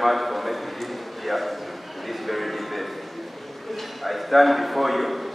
much for making this here this very debate. I stand before you,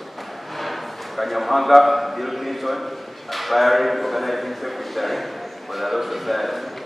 Kanyamhanga Bill Clinton, aspiring organizing secretary for the Law Society.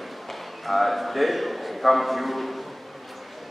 Uh, today, I come to you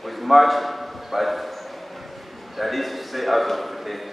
with much, but that is to say as of today.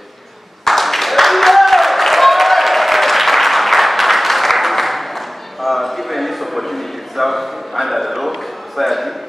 Uh, given this opportunity itself under the law society,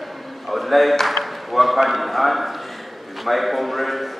of life work hand in hand with my comrades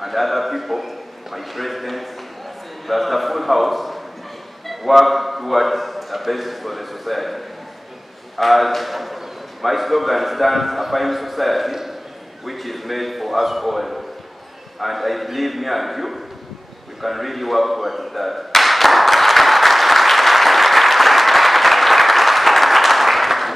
and other people, my presidents, plus the full house, work towards the best for the society. As my slogan stands, a fine society which is made for us all. And I believe me and you, we can really work towards that.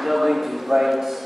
We are going to invite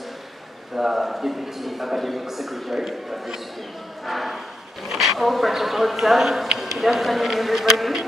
the Deputy Academic Secretary uh, of this Institute. Oh, first of all, good afternoon, everybody.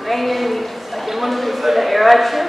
My name is Ademon Priscilla Eracho.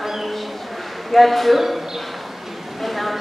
I'm year two, and I'm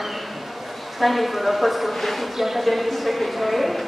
standing for the post of Deputy Academic Secretary.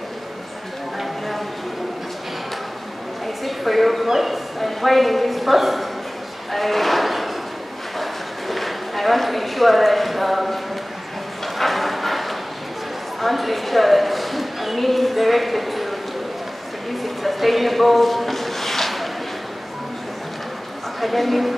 And um, I sit for your votes, and while in this post, I I want to make sure that um, I want to make sure that the meeting is directed to producing sustainable academic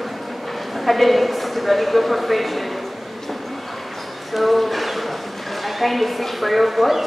academics to the legal profession. So I kindly seek for your vote.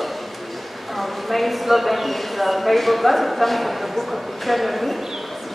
Um, my slogan is uh, Bible verse coming from the book of Deuteronomy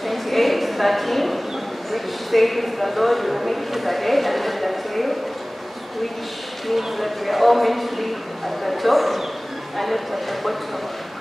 28, 13 which says the Lord will make the head and not the tail, which means that we are all meant to be at the top and not at the bottom.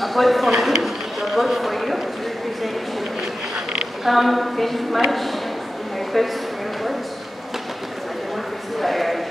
A vote for me, a vote for you to represent you. Come 10th March, my first and I want to see I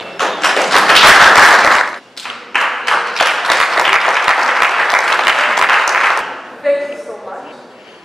Thank you so much.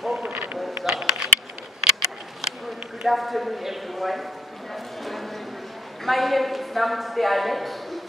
Open the doors up. Good, good afternoon, everyone. My name is Namtide Anet,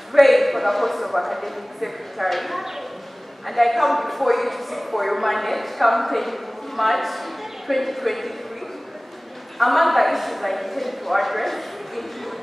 praying for the post of academic secretary. And I come before you to seek for your mandate come 10 March 2023. Among the issues I intend to address include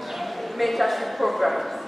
mentorship programs.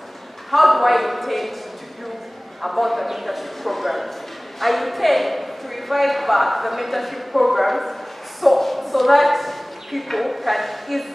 How do I intend to do about the mentorship programs? I intend to revive back the mentorship programs so, so that people can easily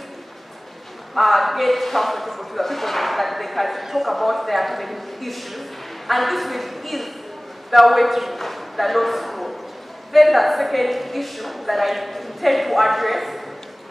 uh, get comfortable to the people that they can talk about their academic issues. And this will ease the way to the law school. Then the second issue that I intend to address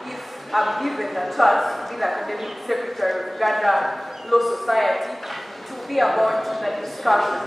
is I'm given the chance to be the academic secretary of Uganda Law Society to be about the discussion,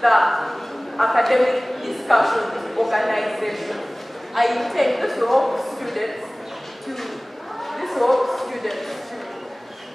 the academic discussion organization. I intend will help students to help students to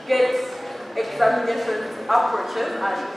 get examination approaches and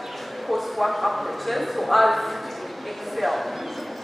coursework approaches so as to excel.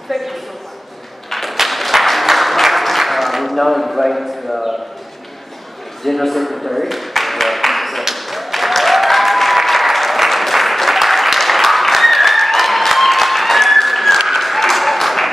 Thank you so much. Uh, we now invite the General Secretary. uh,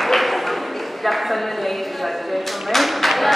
Good afternoon, ladies and gentlemen. Good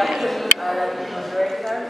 afternoon, uh, moderators.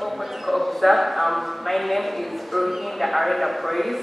All protocol observed. Um, my name is Rohinda Arena Praise.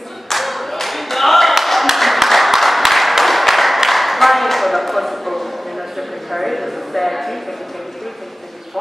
Planning for the of General Secretary the Society 2023-2024.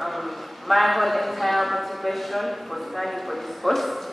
Um, my whole entire motivation for standing for this post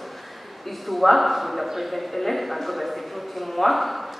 is to work with the President-elect and other security teamwork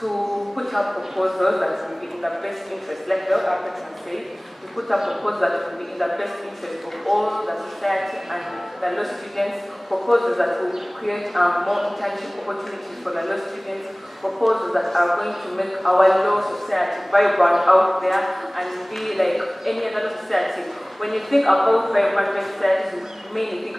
to put up proposals that will be in the best interest, like the other can say, to put up proposals that will be in the best interest of all the society and the law students, proposals that will create um, more internship opportunities for the law students, proposals that are going to make our law society vibrant out there and be like any other society. When you think about vibrant societies, you mainly think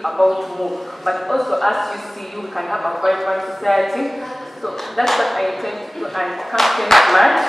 about more, but also as you see, you can have a vibrant society. So that's what I intend to do and 10th March,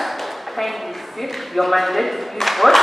kindly receive your mandate, please vote.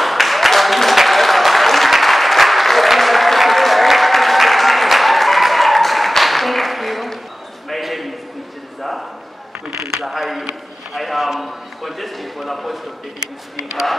Thank you. My name is Kuchinza, Kuchinza Hari. I am contesting for the post of deputy speaker,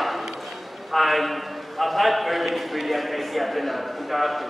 and I've had very many brilliant ideas when I've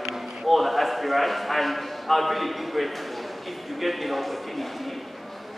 with all the aspirants, and I'll really be grateful if you get me the opportunity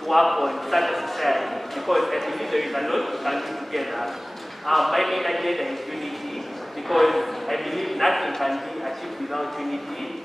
to work on such a society, because I believe there is a lot we can do together. Um, my main agenda is unity, because I believe nothing can be achieved without unity,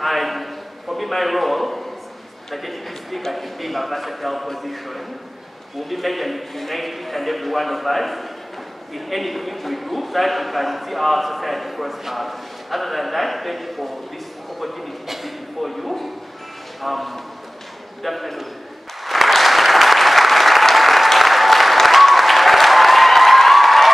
and for me, my role the deputy speaker should be a versatile position. We'll be measuring unite each and every one of us in anything we do that we can see our society prosper. Other than that, thank you for this opportunity to be before you. Um, good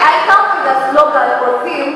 I come with a slogan or theme,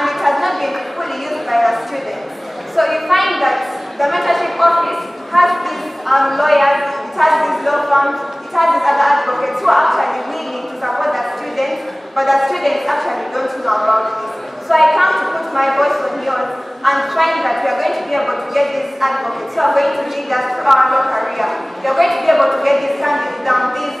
advocates who are going to lead us through our career. Are going to be able to get these candidates down, these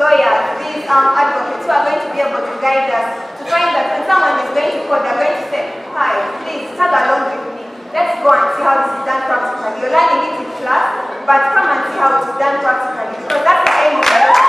lawyers, these um, advocates who are going to be able to guide us to find that when someone is going to court, they're going to say, hi, please tag along with me. Let's go and see how this is done practically. You're learning it in class, but come and see how it is done practically because that's the aim of the law.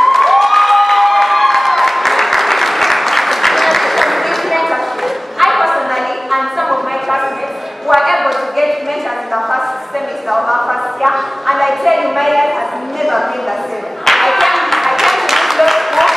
I personally and some of my classmates were able to get mentors in the first semester of and I tell you, my life has never been the same. I came, I to this law school,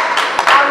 um,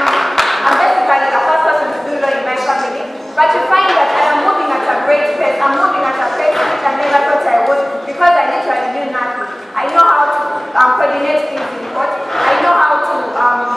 I'm basically the first person to do law in my family, but you find that I am moving at a great pace. I'm moving at a pace which I never thought I would because I literally knew nothing. I know how to um, coordinate things in court. I know how to um,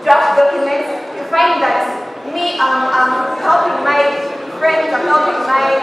draft documents. You find that me, um, I'm helping my friends, I'm helping my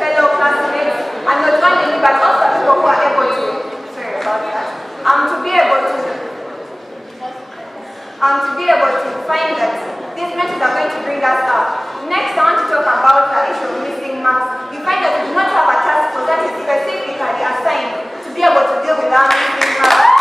fellow classmates, and not only me, but also people are able to, sorry about that, um, to be able to, um, to be able to find that these methods are going to bring us up. Next, I want to talk about the issue of missing marks. You find that we do not have a task force that is specifically assigned to be able to deal with our missing marks.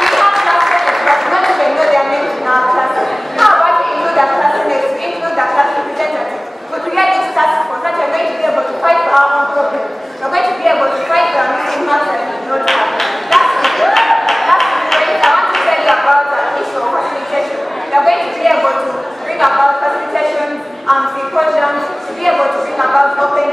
We have classmates, but we don't even know their names in our classes. How about we include the classmates, we include the class representatives? We create this task force that we're going to be able to fight for our own problems. We're going to be able to fight for our missing marks that we do not have. That's it. That's it. I want to tell you about the issue of facilitation. We're going to be able to bring about facilitation um, symposiums, to be able to bring about open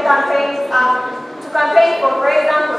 campaigns, um, to campaign for, for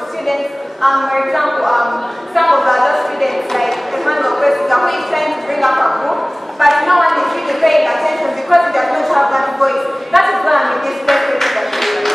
students, um, for example, um, some of the other students like Emmanuel Kwesiga, who is trying to bring up a book, but no one is really paying attention because he does not have that voice. That is why I'm in this place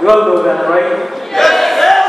We all know that, right? Yes.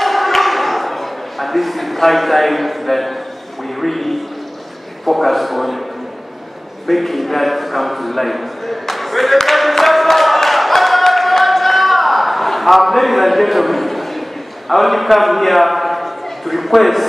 And this is high time that we really focus on making that come to life. Um, ladies and gentlemen, I only come here to request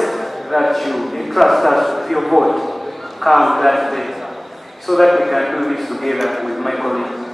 that you entrust us with your vote come that day so that we can do this together with my colleagues.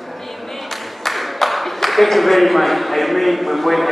Thank you very much. I remain with when I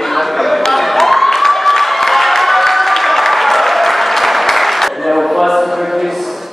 Leo first introduce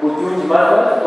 Butunji Martha.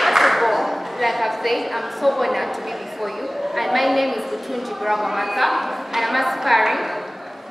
First of all, like I've said, I'm so honored to be before you. And my name is Butunji Buragamata, and I'm aspiring,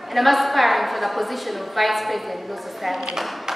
and I'm aspiring for the position of Vice President Law Society.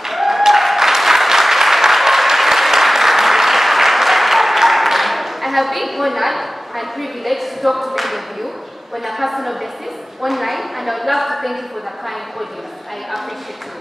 Have been honored and privileged to talk to many of you on a personal basis, online, and I would love to thank you for the kind audience. I appreciate you.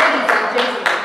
Ladies and gentlemen,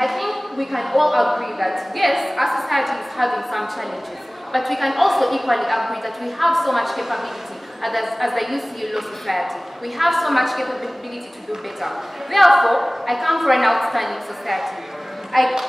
I think we can all agree that yes, our society is having some challenges, but we can also equally agree that we have so much capability as, as the UCU Law Society. We have so much capability to do better. Therefore, I come for an outstanding society. I,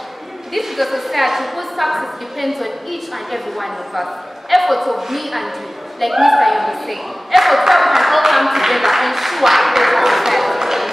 this is a society whose success depends on each and every one of us. Efforts of me and you, like Mr. Yomi said. Efforts that we can all come together and ensure a better society.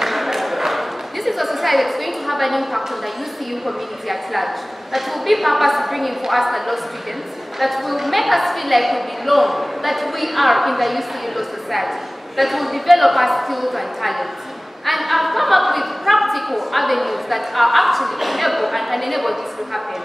This is a society that's going to have an impact on the UCU community at large, that will be purpose bringing for us the law students, that will make us feel like we belong, that we are in the UCU Law Society, that will develop our skills and talents. And I've come up with practical avenues that are actually enable and can enable this to happen.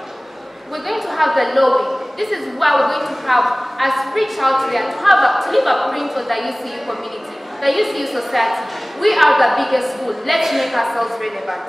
We're going to have the week. This is where we're going to have us reach out there to have a, to leave a print on the UCU community, the UCU society. We are the biggest school. Let's make ourselves relevant.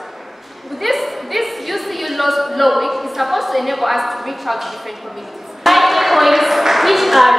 This, this UCU Law, law Week is supposed to enable us to reach out to different communities. Five points which are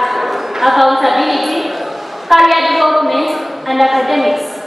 accountability, career development, and academics.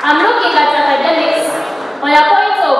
I'm looking at academics on a point of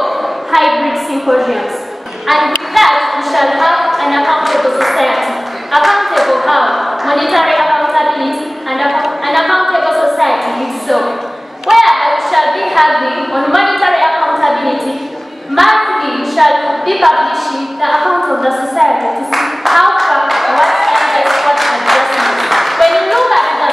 hybrid symposiums. And with that, we shall have an accountable society. Accountable how? Monetary accountability and an accountable society itself. Where we shall be having on monetary accountability, monthly shall be publishing the account of the society to see how far, what changes, what adjustments. When you look at the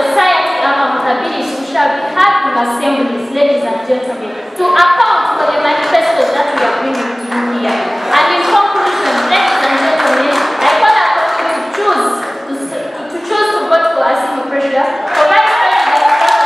society accountability, we shall be having assemblies, ladies and gentlemen, to account for the manifestos that we are bringing to you here. And in conclusion, ladies and gentlemen, I call upon you to choose to, to choose to vote for Asimo Pressure for Vice President of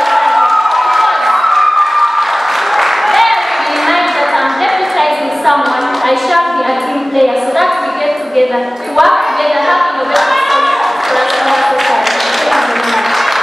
the mind that I'm deputizing someone, I shall be a team player so that we get together to work together, have for our society. Thank you very much.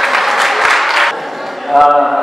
Uh,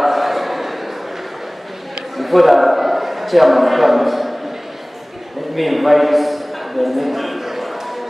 before the chairman comes, let me invite the,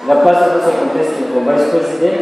the person also contesting vice president,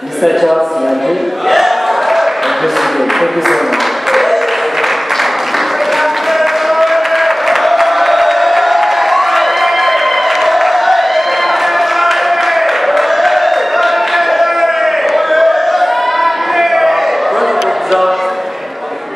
Mr. Charles. President, thank you so much.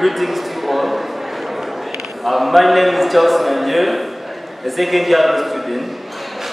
Greetings second year law student,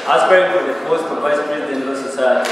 aspiring for the post of Vice President Law Society.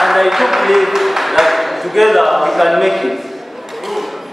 And I do believe that together we can make it.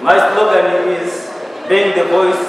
My slogan is being the voice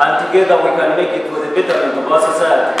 and together we can make it for the betterment of our society.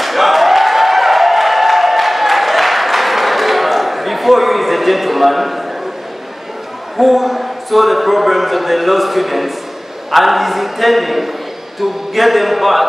Before you is a gentleman who saw the problems of the law students and is intending to get them back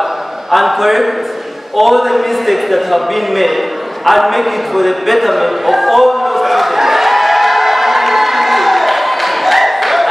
and correct all the mistakes that have been made and make it for the betterment of all law students.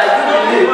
I do believe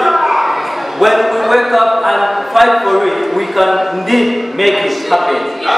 when we wake up and fight for it, we can indeed make it happen. Uh,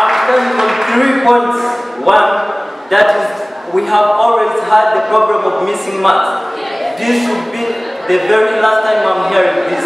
I'm standing on three points. One, that is, we have always had the problem of missing maths. This should be the very last time I'm hearing this.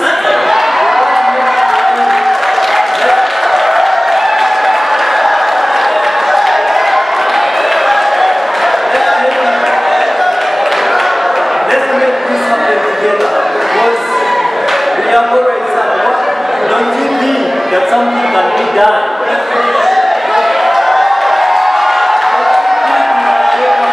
Don't you think that something can be done?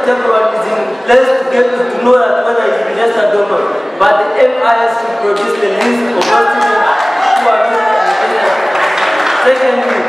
That everyone is in place to get to, know that whether it's registered or not. But the MIS should produce the list of those students who are not. Secondly,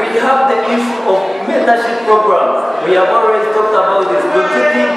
we have the issue of mentorship programs. We have already talked about this. Don't you think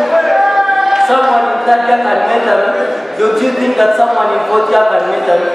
someone in third year can mentor me? Don't you think that someone in fourth year can mentor me?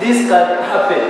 This can happen.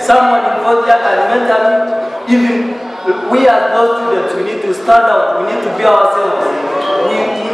Someone in fourth year can mentor me. Even we as those students, we need to stand out. We need to be ourselves.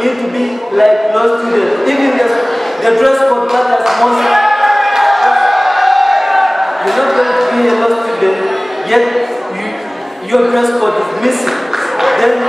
Need to be like those students. Even the, the dress code matters most. You're not going to be a law student, yet you, your dress code is missing. Then,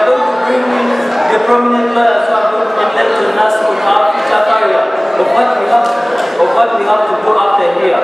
to to prominent lawyers who are going to enlighten us on our future career of what we have, of what we have to here.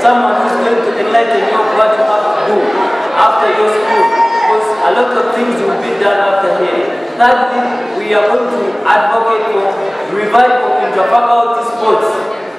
Someone who's going to enlighten you of what you have to do after your school. Because a lot of things will be done after here. Thirdly, we are going to advocate for revival inter-faculty sports.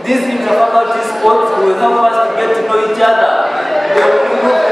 These inter-faculty sports will help us to get to know each other. They will improve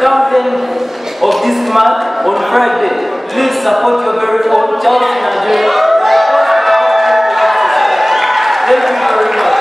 come 10 of this month on Friday, please support your very own Charles Nigeria. Thank you very much.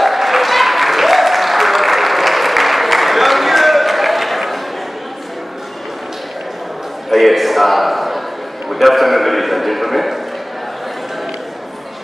Uh, yes, uh, good afternoon, ladies and gentlemen.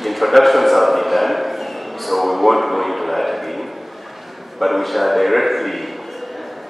Introductions have been done, so we won't go into that again. But we shall directly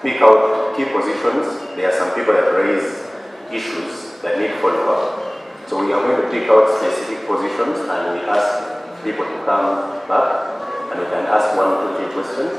pick out key positions. There are some people that raise issues that need follow-up. So we are going to pick out specific positions and we ask people to come back and we can ask one, two, three questions.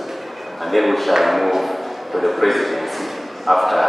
And then we shall move to the presidency after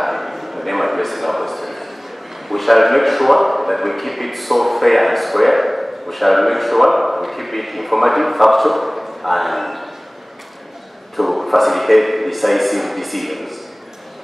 the name addressing our questions. We shall make sure that we keep it so fair and square. We shall make sure we keep it informative, factual, and to facilitate decisive decisions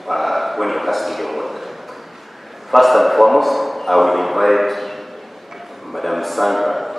uh, when you're casting your vote. First and foremost, I will invite Madam Sandra.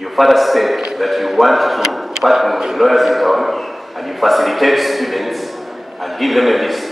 Your father state that you want to partner with lawyers in town and you facilitate students and give them a list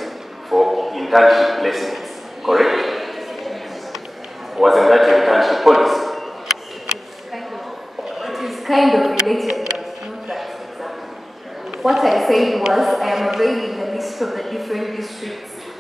for internship placements, correct? Wasn't that your internship policy? It is kind of related, but not that exactly. What I said was I am availing the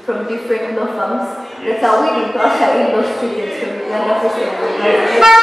from different law firms that are willing to usher in those students from Uganda First and Uganda.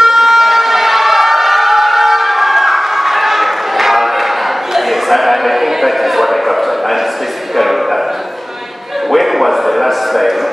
I, think that is what I captured, and specifically that. When was the last time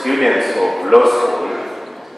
students of law school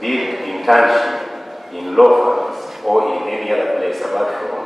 did internship in law firms or in any other place apart from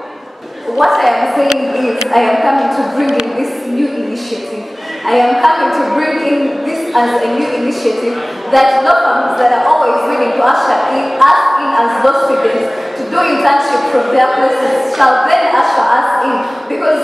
What I am saying is, I am coming to bring in this new initiative. I am coming to bring in this as a new initiative that law firms that are always willing to usher in, us in as law students to do internship from their places shall then usher us in because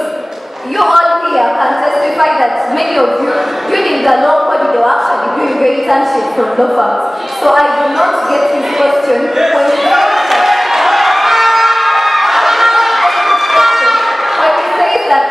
you all here can testify that many of you during the law corridor actually doing your internship from law firms. So I do not get his question when he when he says that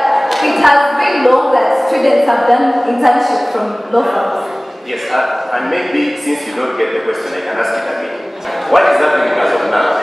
it has been long that students have done internship from law firms. Yes, uh, and maybe since you don't get the question, I can ask it again. What is happening as of now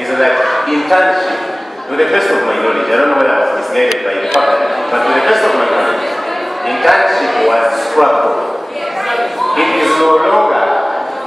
is that internship, to the best of my knowledge, I don't know whether I was misled by the faculty, but to the best of my knowledge, internship was scrapped. It is no longer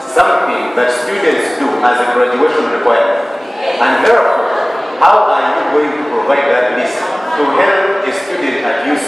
something that students do as a graduation requirement. And therefore, how are you going to provide that list to help a student at UC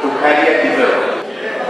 to career develop?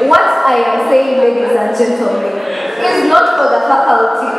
What I am saying, ladies and gentlemen, is not for the faculty.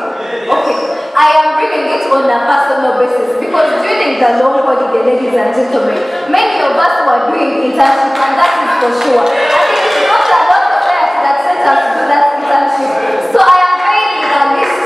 Okay, I am bringing it on a personal basis because during the long holiday, ladies and gentlemen, many of us were doing internship, and that is for sure. And it is not the law society that sent us to do that internship. So I am bringing the list,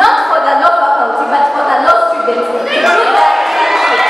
not for the law faculty, but for the law students to do that internship.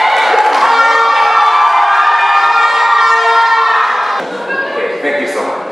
Okay, thank you so much.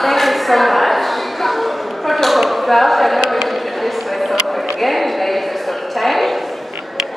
Thank you so much. Protocol 12, I'm not going to introduce myself again in the interest of time.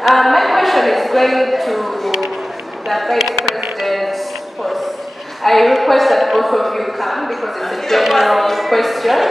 Um, my question is going to the Vice President's post. I request that both of you come because it's a general question.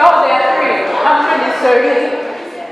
Oh, there are three. I'm really sorry.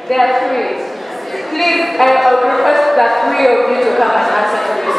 There are three. Please, I I request that three of you to come and answer to this.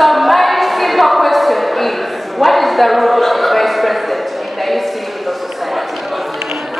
So my simple question is, what is the role of the Vice President in the UC Law Society?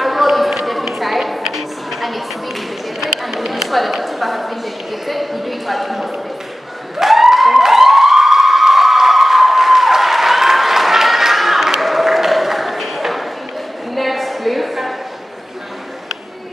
Our role is to deputize and it's to be dedicated and we ensure that whatever has been dedicated, we do it to our utmost best. Next, please.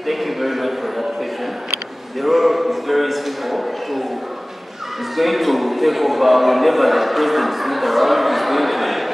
Thank you very much for that question. The role is very simple. To is going to take over whenever the president is around. Is going to,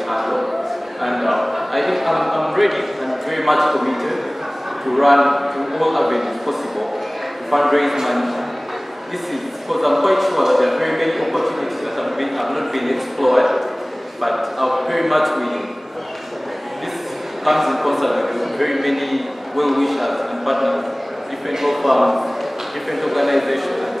well-wishers and partners, different law firms, um, different organizations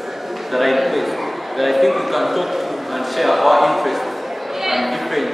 that are in place, that I think we can talk to and share our interests and different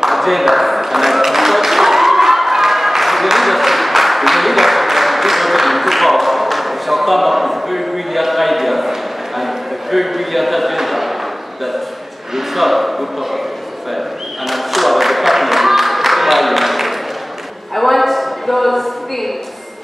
agendas. And I thought the leadership, the leadership government took out, we shall come up with very brilliant ideas and a very brilliant agenda that will serve good purpose. And I'm sure that the partners will I want those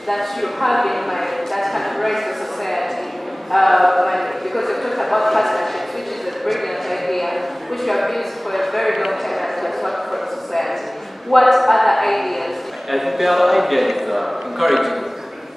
that you have in mind that can raise the society. Uh, when- because you talked about partnerships, which is a brilliant idea, which you have used for a very long time and has worked for the society. What other ideas? I think the other idea is uh, encouraging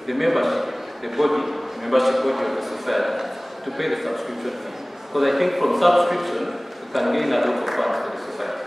the membership, the body, membership body of the society to pay the subscription fees. Because I think from subscription, you can gain a lot of funds for the society.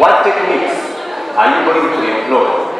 What techniques are you going to employ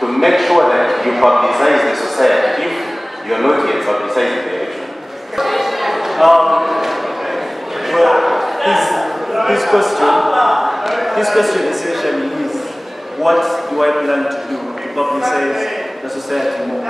to make sure that you publicize the society if you're not yet publicizing the election? Um, well, his, his question, his question essentially is, what do I plan to do to publicize the society more?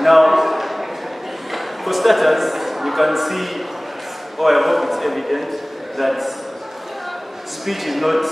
Now, for starters, you can see, or I hope it's evident, that speech is not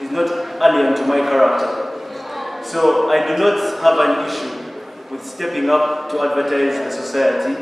is not alien to my character. So I do not have an issue with stepping up to advertise the society.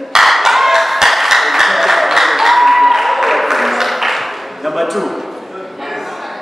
Number two,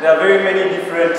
there are very many different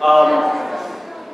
um,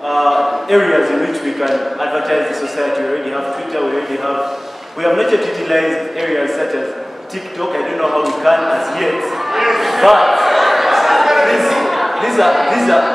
uh, areas in which we can advertise the society. We already have Twitter, we already have, we have not yet utilized areas such as TikTok. I don't know how we can as yet, but these, these are these are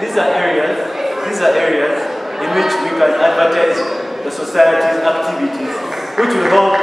these are areas these are areas in which we can advertise the society's activities, which will help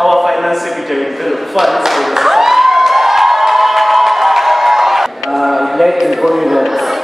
our finance secretary develop funds for the. Uh, I'd like to inform you that.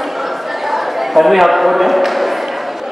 Can we have order?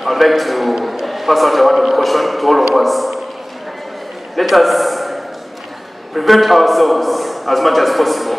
I'd like to pass out a word of caution to all of us. Let us prevent ourselves as much as possible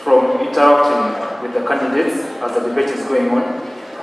from interacting with the candidates as the debate is going on.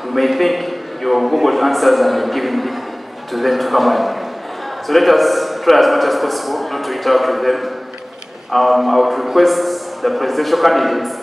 You may think your Google answers giving it to them to come in. So let us try as much as possible not to interact with them. Um, I would request the presidential candidates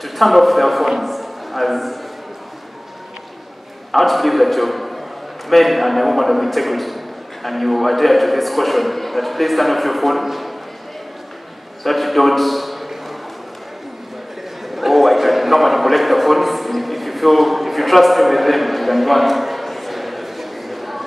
to turn off their phones as I to believe that you're men and a woman of integrity and you adhere to this question that please turn off your phone so that you don't oh I can come and collect the phones if you feel if you trust me with them you can go.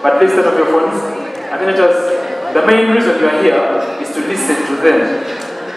But please turn off your phones then let us the main reason you are here is to listen to them.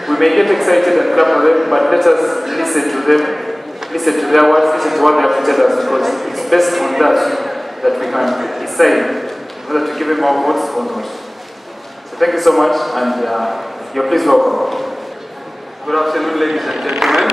We may get excited and clap for them, but let us listen to them, listen to their words, listen to what they have to tell us because it's based on that that we can decide whether to give them our votes or not. So thank you so much and uh, you're please welcome. Good afternoon, ladies and gentlemen.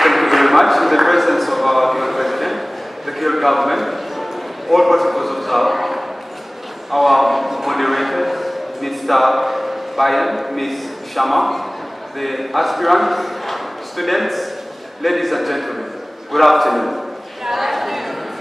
Thank you very much. In the presence of our dear President, the Kyiv government, all protocols observed, our moderators, Mr. Bayan, Ms. Shama, the aspirants, students, ladies and gentlemen, good afternoon.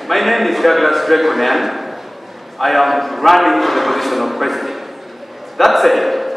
My name is Douglas Draconan. I am running for the position of president. That said,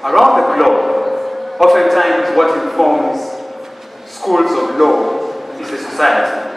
around the globe, oftentimes what informs schools of law is the society.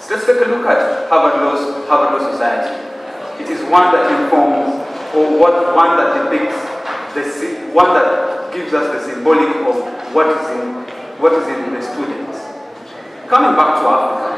So let's take a look at Harvard Law, Harvard Law Society. It is one that informs, or what one that depicts, the one that gives us the symbolic of what is in what is in the students. Coming back to Africa,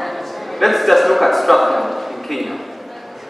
let's just look at Strathmore in Kenya.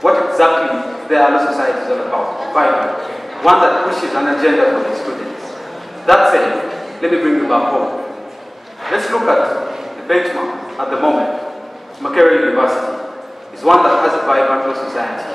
What exactly their law society is all about? Vibrant. One that pushes an agenda for the students. That said, let me bring you back home. Let's look at the benchmark at the moment, Makerere University, is one that has a vibrant society.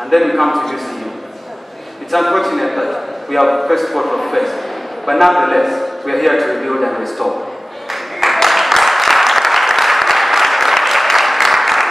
And then we come to UCU. It's unfortunate that we have first port of first, but nonetheless, we are here to rebuild and restore.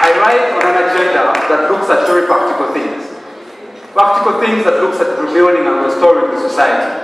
I write on an agenda that looks at very practical things. Practical things that looks at rebuilding and restoring the society.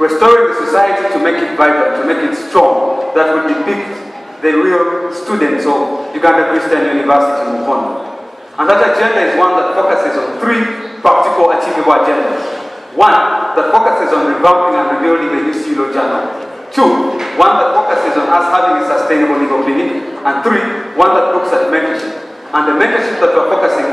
Restoring the society to make it vibrant, to make it strong, that would depict the real students of Uganda Christian University in Mukono. And that agenda is one that focuses on three practical achievable agendas. One, that focuses on revamping and rebuilding the UC Law Journal. Two, one that focuses on us having a sustainable legal clinic. And three, one that looks at mentorship. And the mentorship that we're focusing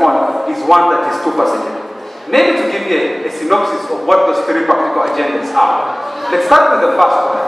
on is one that is two percent. Maybe to give you a, a synopsis of what those three practical agendas are. Let's start with the first one.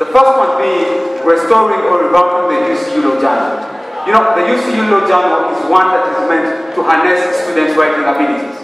The first one being restoring or revamping the UCU Journal. You know, the UCU Journal is one that is meant to harness students' writing abilities.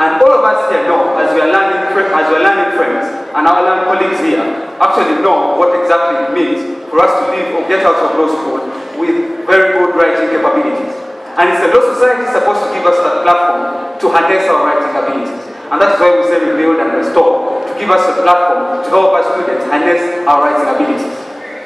And all of us here know, as we are learning, as we are learning friends, and our learning colleagues here, actually know what exactly it means for us to leave or get out of law school with very good writing capabilities. And it's the Law Society is supposed to give us that platform to harness our writing abilities. And that's why we say rebuild and restore, to give us a platform to help our students harness our writing abilities.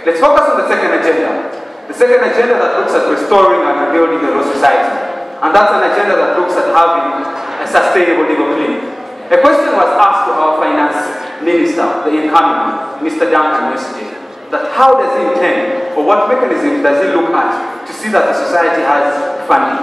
Let's focus on the second agenda. The second agenda that looks at restoring and rebuilding the Law Society. And that's an agenda that looks at having a sustainable legal clinic. A question was asked to our finance minister, the incoming, Mr. Duncan yesterday, that how does he intend, or what mechanism does he look at to see that the society has funding?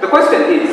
The question is,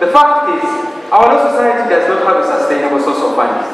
the fact is, our law society does not have a sustainable source of funding.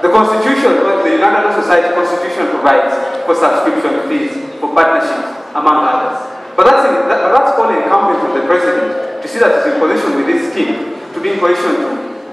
The constitution, uh, the Uganda Law Society constitution provides for subscription fees, for partnerships, among others. But that's, in, that, that's all incumbent on the president to see that he's in position with this scheme, to be in position to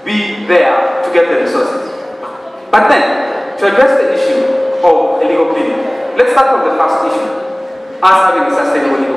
be there to get the resources. But then, to address the issue of illegal legal clinic, let's start from the first issue, us having sustainable legal.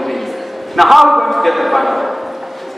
Now, how are we going to get the funding?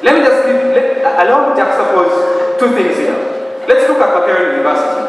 Let me just give, let, allow me to juxtapose two things here. Let's look at Makerere University.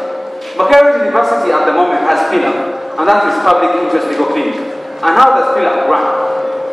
Makerere University at the moment has PILA, and that is Public Interest Legal Clinic. And how does PILA run?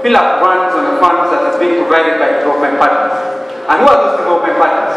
PILA runs on the funds that is being provided by development partners. And who are those development partners?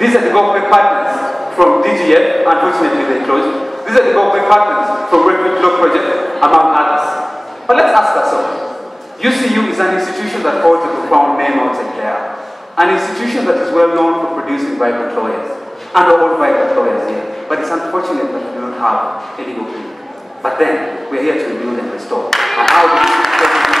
These are development partners from DGF, unfortunately they closed. These are development partners from Refugee Law Project, among others. But let's ask ourselves, UCU is an institution that holds a profound name outside there. An institution that is well known for producing vibrant lawyers. And all vibrant lawyers here. But it's unfortunate that we do not have a legal clinic. But then, we're here to rebuild and restore. And how do we do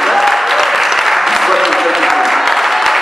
that?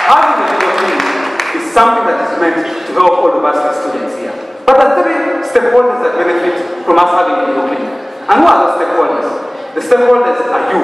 Having a legal is something that is meant to help all of us as students here. But are three stakeholders that benefit from us having a legal. And who are those stakeholders? The stakeholders are you,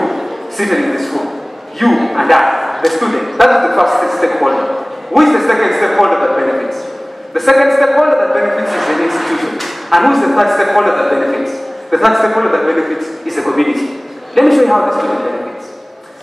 sitting in this room. You and I, the student. That is the first stakeholder. Who is the second stakeholder that benefits? The second stakeholder that benefits is an institution. And who is the third stakeholder that benefits? The third stakeholder that benefits is the community. Let me show you how the student benefits.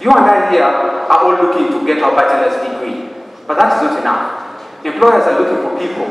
You and I here are all looking to get our bachelor's degree. But that is not enough. Employers are looking for people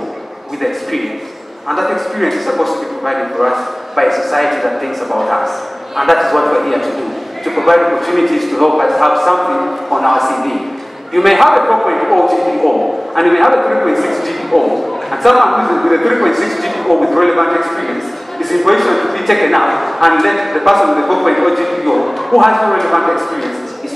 with experience. And that experience is supposed to be provided for us by a society that thinks about us. And that is what we're here to do. To provide opportunities to help us have something on our CV. You may have a 4.0 GPO, and you may have a 3.6 GPO, and someone with a 3.6 GPO with relevant experience is in position to be taken up and let the person with the 4.0 GPO who has no relevant experience is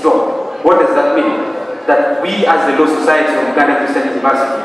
dropped. What does that mean? That we as the Law Society of Uganda Christian University,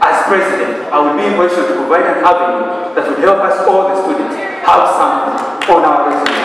as president, I will be in position to provide an avenue that will help us all the students have something on our resume.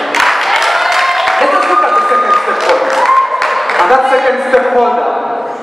Let us look at the second stakeholder. And that second stakeholder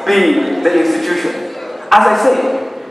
being the institution. As I say,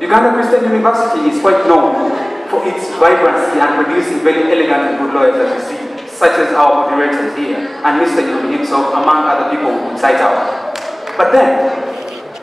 Uganda Christian University is quite known for its vibrancy and producing very elegant and good lawyers as you see, such as our moderators here, and Mr. Yomi himself, among other people who cite out. But then,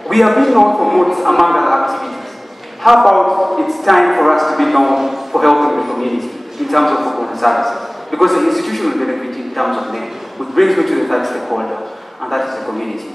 we have been known for moots among other activities. How about it's time for us to be known for helping the community in terms of football services? Because the institution will benefit in terms of name, which brings me to the third stakeholder, and that is the community.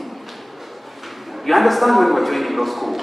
You understand when we're joining law school,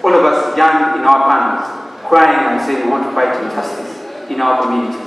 all of us young in our panels, crying and saying we want to fight injustice in our communities.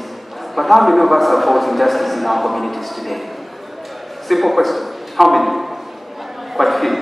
But how many of us have fought injustice in our communities today? Simple question. How many? Quite few.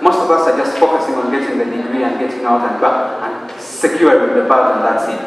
Most of us are just focusing on getting the degree and getting out and back and securing the bag and that's it.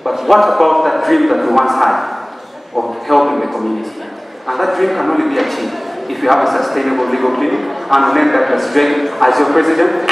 But what about that dream that we once had of helping the community? And that dream can only be achieved if you have a sustainable legal clinic and name Douglas Drake as your president,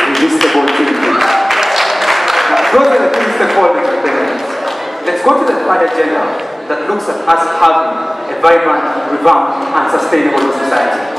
clinic. Now, those are the things into. Let's go to the third agenda that looks at us having a vibrant, revamped, and sustainable society.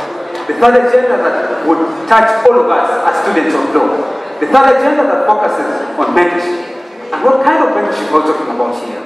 The third agenda that would touch all of us as students of law. The third agenda that focuses on mentorship. And what kind of mentorship are we talking about here?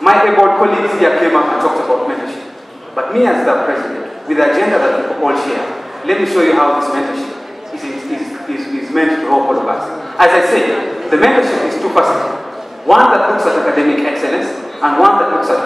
My able colleagues here came up and talked about mentorship. But me as the president, with the agenda that we all share, let me show you how this mentorship is, is, is, is meant to help all of us. As I said, the mentorship is two-faceted. One that looks at academic excellence and one that looks at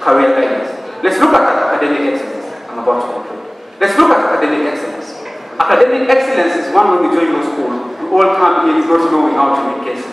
career guidance. Let's look at academic excellence. I'm about to conclude. Let's look at academic excellence. Academic excellence is one when we join law school, we all come in not knowing how to make cases.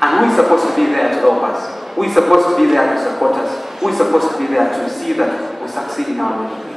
And who is supposed to be there to help us? Who is supposed to be there to support us? Who is supposed to be there to see that we succeed in our degree?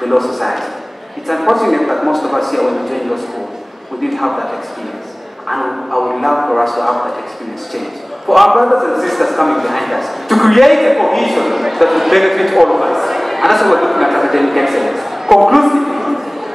The law society. It's unfortunate that most of us here when we joined law school, we didn't have that experience. And I would love for us to have that experience change. For our brothers and sisters coming behind us, to create a cohesion that will benefit all of us. And that's why we're looking at academic excellence. Conclusively,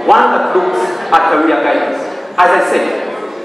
one that looks at career guidance. As I said,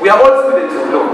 we are all students of law.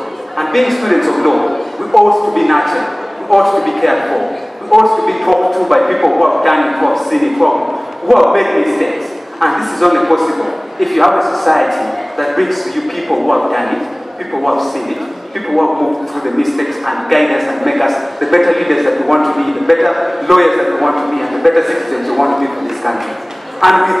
And being students of law, we ought to be nurtured. We ought to be cared for. We ought to be talked to by people who have done it, who have seen it, who have, who have made mistakes. And this is only possible if you have a society that brings to you people who have done it, people who have seen it, people who have moved through the mistakes and guide us and make us the better leaders that we want to be, the better lawyers that we want to be, and the better citizens we want to be for this country. And with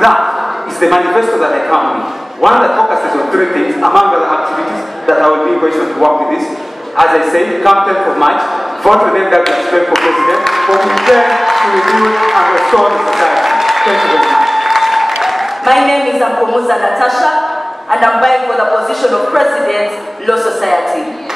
that is the manifesto that I come with. One that focuses on three things, among other activities that I will be in position to work with this. As I say, come 10th of March, vote for them that will for president, for we to renew and restore the society. My name is Ampomuza Natasha, and I'm vying for the position of President, Law Society.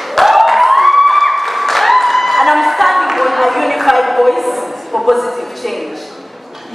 And I'm standing on a unified voice for positive change.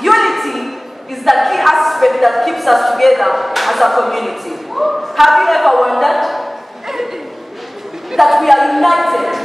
Unity is the key aspect that keeps us together as a community. Have you ever wondered that we are united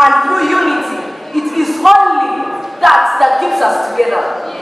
and through unity, it is only that that keeps us together.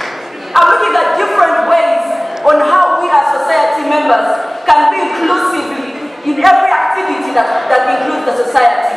I'm looking at different ways on how we as society members can be inclusively in every activity that, that includes the society.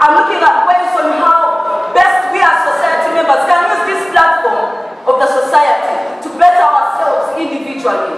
I'm looking at ways on how best we as society members can use this platform of the society to better ourselves individually.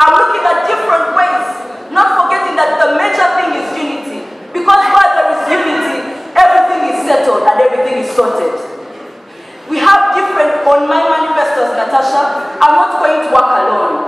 I'm looking at different ways, not forgetting that the major thing is unity. Because where there is unity, everything is settled and everything is sorted. We have different, on my manifestos, Natasha, I'm not going to work alone.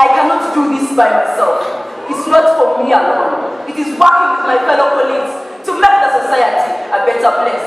I cannot do this by myself. It's not for me alone. It is working with my fellow colleagues to make the society a better place.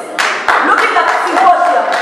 Looking at symposiums,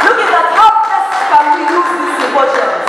looking at how best can we use these symposiums.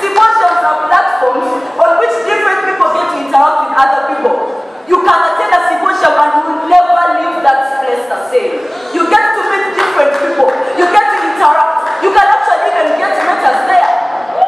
Symposiums are platforms on which different people get to interact with other people. You can attend a symposium and you will never leave that place the same. You get to meet different people. You get to interact. You can actually even get mentors there.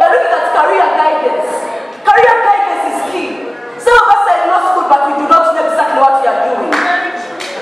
We're looking at career guidance. Career guidance is key. Some of us are in law school, but we do not know exactly what we are doing.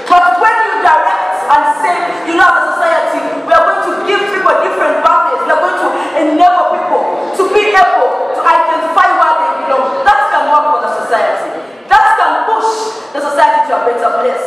But when you direct and say, you know, as a society, we are going to give people different pathways. We are going to enable people to be able to identify where they belong. That can work for the society. That can push the society to a better place.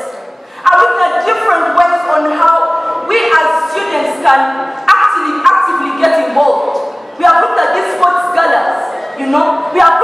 I'm looking at different ways on how we as students can actively, actively get involved. We have looked at these sports galas, you know. We have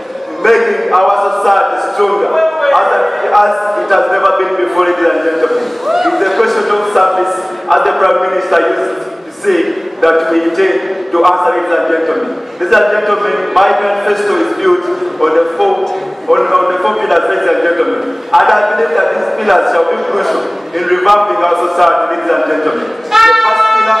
ladies and gentlemen, it's question of service as the Prime Minister used to say that we intend to answer, ladies and gentlemen. Ladies and gentlemen, my manifesto is built on the four, on, on the four pillars, ladies and gentlemen. And I believe that these pillars shall be crucial in revamping our society, ladies and gentlemen. The first pillar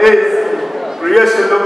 is creation of,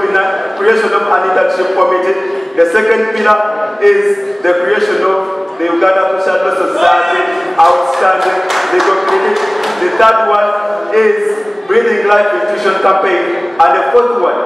creation of an internship committee. The second pillar is the creation of the Uganda Christian Society, outstanding. The, the third one is Breathing Life Nutrition Campaign. And the fourth one,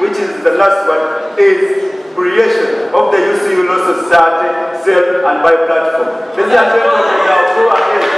which is the last one, is creation of the UCU Law Society cell and by platform. Ladies and gentlemen, now go ahead.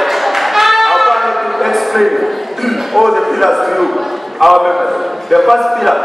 I want to explain all the pillars to you, our members. The first pillar,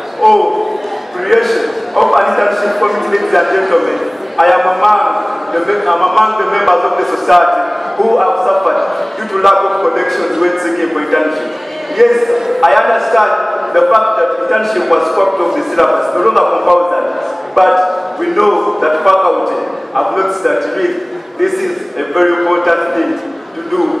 oh, creation of an internship committee, ladies and gentlemen. I am a man the, among the members of the society who have suffered due to lack of connections when seeking for internship. Yes, I understand the fact that internship was swapped off the syllabus, no longer compulsory, but we know that faculty have noticed that really this is a very important thing to do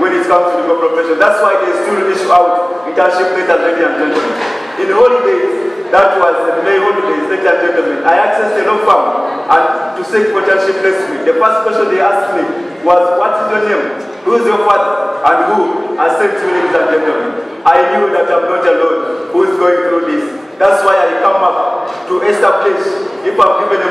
when it comes to legal profession. That's why they still issue out internship letters, ladies and gentlemen. In holidays, that was the May ladies and gentlemen, I accessed a law firm and to seek for internship next week. The first question they asked me was, what is your name? Who is your father? And who? I said to ladies and gentlemen, I knew that I'm not alone who is going through this. That's why I come up to establish, if I'm given the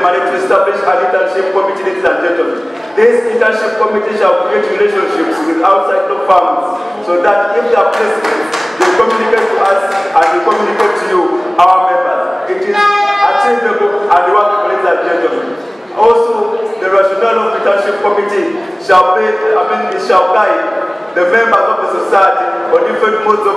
money to establish an internship committee, ladies and gentlemen. This internship committee shall create relationships with outside law firms so that if they are placements, communicate to us and we communicate to you, our members. It is achievable and workable, ladies and gentlemen. Also, the rationale of the internship committee shall be, I mean, it shall guide the members of the society on different modes of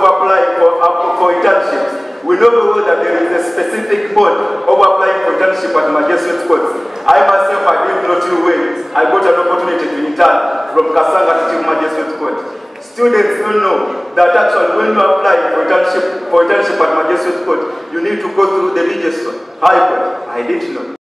applying for, uh, for internships. We know very well that there is a specific mode of applying for internship at magistrate courts. I myself, I didn't know till when I got an opportunity to intern from Kasangati Chief Magistrate Court. Students don't know that actually when you apply for internship, for internship at Magistrate Court, you need to go through the register, High Court. I didn't know.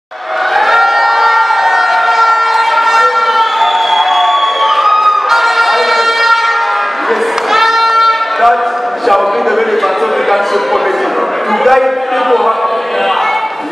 that shall be the the internship committee. To guide people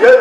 yes,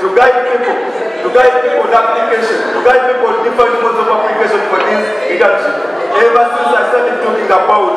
to guide people. To guide people on application. To guide people different modes of application for this internship ever since i started talking about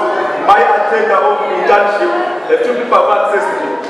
my agenda of internship a few people have access to it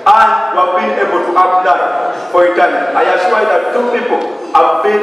and we have been able to apply for internship i assure you that two people have been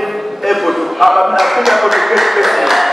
able to have been able to get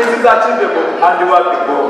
It is achievable and workable.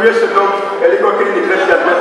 The of a legal clinic, ladies and.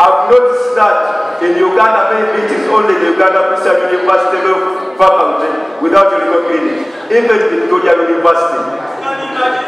I've noticed that in Uganda, maybe it is only the Uganda Christian University Law faculty without a legal clinic. Even Victoria University,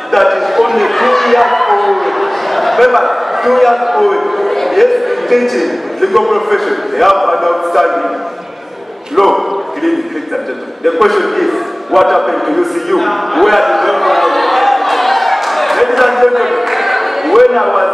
that is only two years old. Remember, two years old, yes, teaching legal profession, they have an outstanding law ladies and gentlemen. The question is, what happened to UCU? Where did they go? Ladies and gentlemen, when I was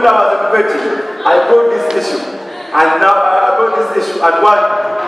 when I was a vetting, I got this issue, and now I brought this issue, and one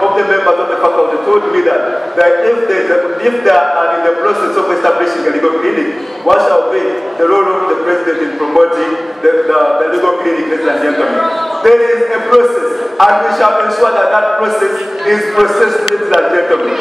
of the members of the faculty told me that, that if they if they are uh, in the process of establishing a legal clinic, what shall be the role of the president in promoting the, the, the legal clinic, ladies and gentlemen? There is a process, and we shall ensure that that process is processed, ladies and gentlemen.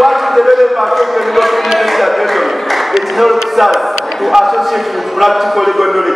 What is the relevance of the legal clinic, ladies and gentlemen? It helps us to associate with knowledge,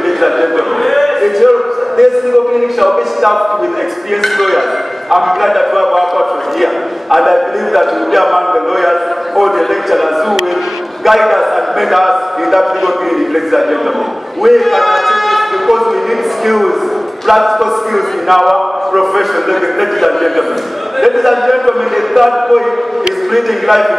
ladies and gentlemen. It helps, this legal clinic shall be staffed with experienced lawyers. I'm glad that we have our patron here, and I believe that we will be among the lawyers or the lecturers who will guide us and mentor us in that legal clinic, ladies and gentlemen. We can achieve this because we need skills, practical skills in our profession, ladies and gentlemen. Ladies and gentlemen, the third point is breathing life in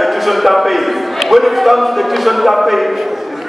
the tuition campaign. When it comes to the tuition campaign,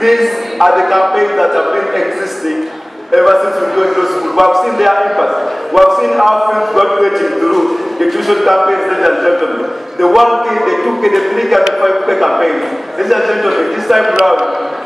these are the campaigns that have been existing ever since we go to school. We have seen their impact. We have seen our friends graduating through the tuition campaigns, ladies and gentlemen. The one thing they took the three and the five campaigns. Ladies and gentlemen, this time round,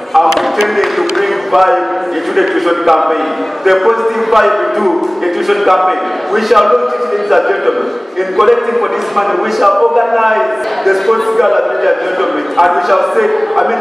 I'm intending to bring vibe into the tuition campaign. The positive vibe into the tuition campaign. We shall launch it, ladies and gentlemen. In collecting for this money, we shall organize the sports gala, ladies and gentlemen, and we shall say, I mean,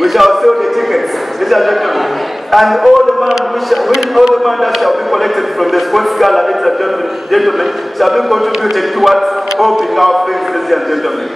we shall sell the tickets, ladies and gentlemen. And all the money, shall, we, all the money that shall be collected from the sports gala, ladies and gentlemen, gentlemen shall be contributed towards helping our friends, ladies and gentlemen.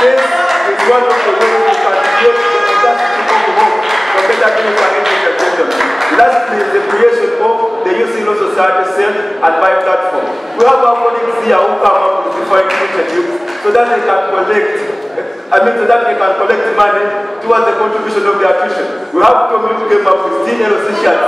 This is one of the ways we can create the capacity of home for better for ladies and gentlemen. Lastly the creation of the Youth Law Society cell and my platform. We have our colleagues here who come up with different initiatives so that they can collect I mean, so that they can collect money towards the contribution of their tuition. We have community came up with DL Association,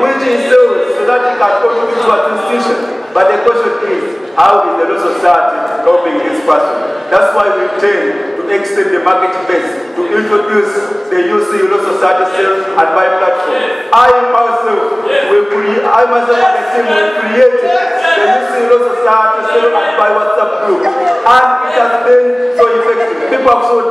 which is so that they can contribute to towards institution. But the question is, how is the Law Society helping this person? That's why we intend to extend the market base to introduce the UC Law Society sales and buy platform. I myself will create, I myself and the team will create the UC Law Society and buy WhatsApp group. And it has been so effective. People have sold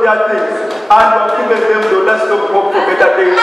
their things and we have given them the last of hope for better days.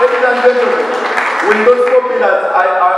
Ladies with those four pillars, I, I, I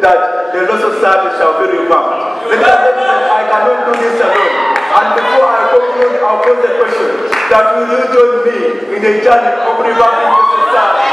that the law society shall be revamped. Gentlemen, I cannot do this alone. And before I conclude, I'll pose the question that will you join me in the journey of revamping the society?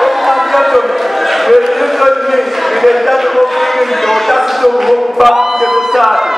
Ladies and gentlemen, will you join me in the journey of bringing the audacity of hope back to the society?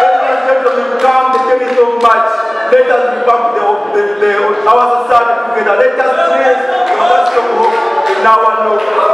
Ladies and gentlemen, come the 10th of March, let us revamp the, the, the, our society together. Let us create the audacity of hope in our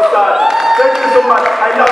society. Thank you so much. So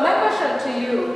my question to you,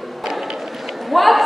what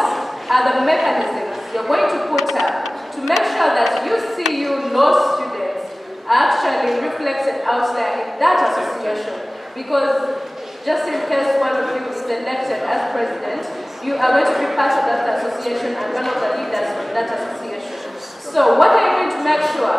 are the mechanisms you're going to put up to make sure that you see you law students are actually reflected out there in that association? Because just in case one of you is elected as president, you are going to be part of that association and one of the leaders of that association. So what are you going to make sure,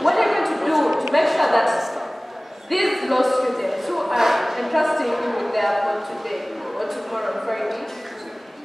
what are you going to do to make sure that these law students who are entrusting you with their vote today or tomorrow, Friday,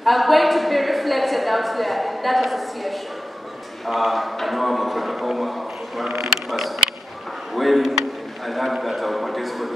are going to be reflected out there in that association. Uh, I know I'm a protocol person. When I learned that I would contest for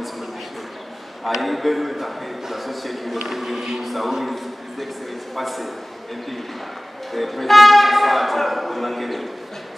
this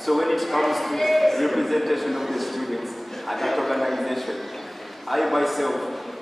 So when it comes to representation of the students at that organization, I myself,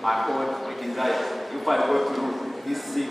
I hold a desire, if I go through this thing,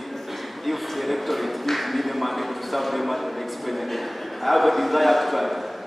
if the electorate gives me the mandate to serve them as the next president, I have a desire to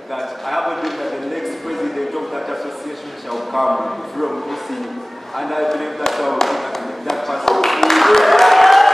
that I have a dream that the next president of that association shall come from UCU. And I believe that I will be that, person.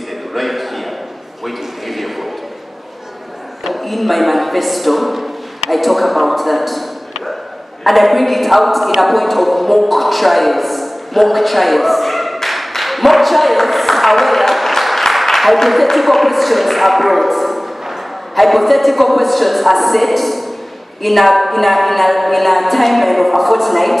A, timeline of a fortnight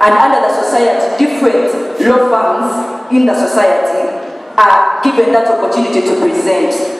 and under the society, different law firms in the society are given that opportunity to present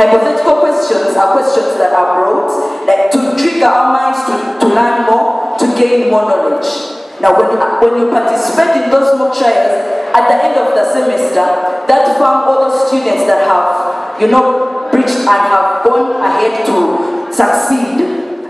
Hypothetical questions are questions that are brought like to trigger our minds to, to learn more, to gain more knowledge. Now, when you, when you participate in those mock trials, at the end of the semester, that farm all those students that have, you know, preached and have gone ahead to succeed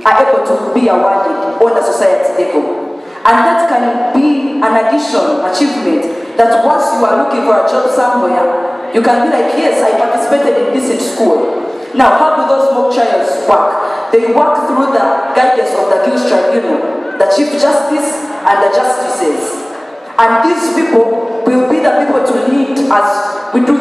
are able to be awarded on the society level. And that can be an addition, achievement, that once you are looking for a job somewhere, you can be like, yes, I participated in this in school. Now, how do those mock trials work? They work through the guidance of the Guild Tribunal, the Chief Justice, and the Justices. And these people will be the people to lead as we do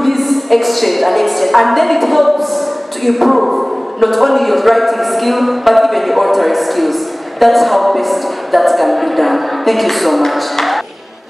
this exchange and exchange. And then it helps to improve not only your writing skill, but even your authoring skills. That's how best that can be done. Thank you so much.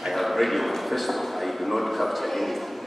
I have read your manifesto. I do not capture anything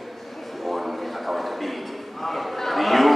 on accountability. Do you?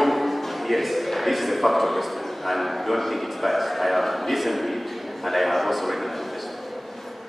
Yes, this is a factual question, and don't think it's biased. I have listened to it, and I have also read the manifesto.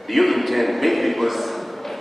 Do you intend, maybe because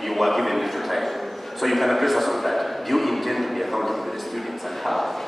you were given little time, so you can address us on that. Do you intend to be accountable to the students and how?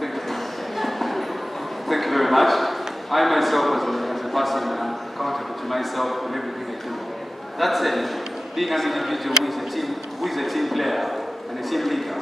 Thank you. Very much. I myself, as a, as a person, am accountable to myself for everything I do. That said, being an individual who is a team, who is a team player and a team leader,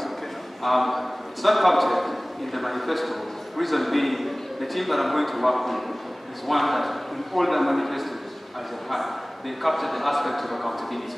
um, it's not captured in the manifesto. Reason being, the team that I'm going to work with is one that, in all the manifestos as a had, they capture the aspect of accountability.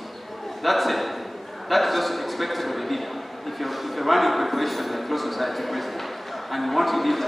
That said, that is also expected of a leader. If you're, if you're running a corporation like Law Society President, and want to live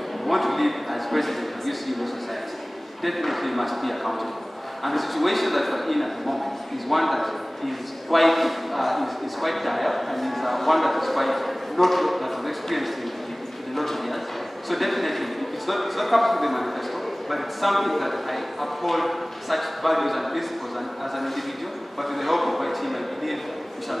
want to lead as president of UC Law Society, definitely must be accountable. And the situation that we're in at the moment is one that is quite, uh, is, is quite dire, and is uh, one that is quite not that was experienced in, in, a lot of years. So definitely, it's not, it's not captured in the manifesto, but it's something that I uphold such values and principles and, as an individual, but with the help of my team, I believe we shall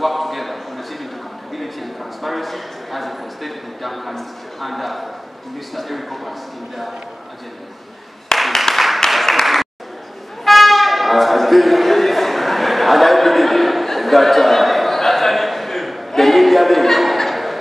work together on achieving accountability and transparency, as it was stated in Duncan and uh, Mr. Eric Hoppers in the agenda. I and I believe that uh, the media link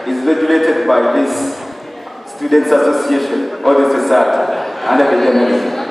is regulated by this Students Association or the society under the journalism.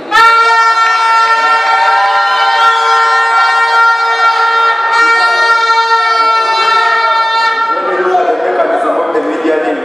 When you look at the mechanism of the media link,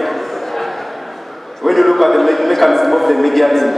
when you look at the me- mechanism of the media link,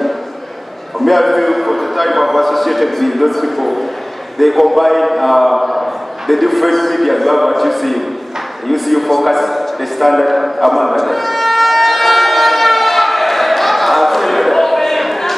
I feel for the type of associated with those people, they combine uh, the different media. You have see. You see, you focus the standard among others.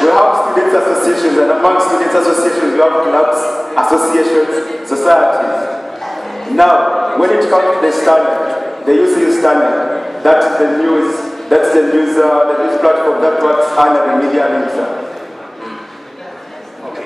We have students associations, and among students associations, we have clubs, associations, societies. Now, when it comes to the standard, the UCU standard, that's the news, that's the news, uh, the news platform, that's what's under the media links.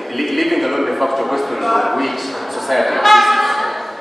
Leaving alone the factual question of which society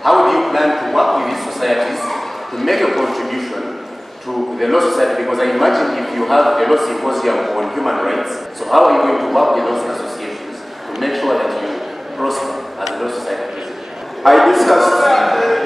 how do you plan to work with these societies to make a contribution to the law society? Because I imagine if you have a law symposium on human rights, so how are you going to work with those associations to make sure that you prosper as a law society president? I discussed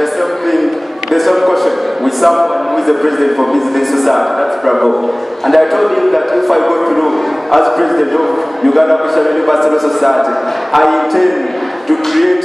the same thing, the same question with someone who is the president for Business Society, that's Bravo. And I told him that if I go through as president of Uganda Christian Universal Society, I intend to create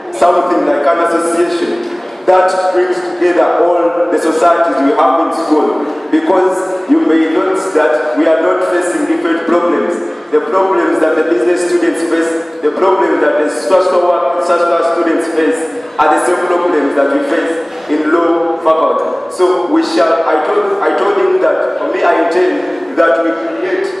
something like an association that brings together all the societies we have in school. Because you may notice that we are not facing different problems. The problems that the business students face, the problems that the social work, social students face are the same problems that we face in law faculty. So we shall, I told, I told him that for me I intend that we create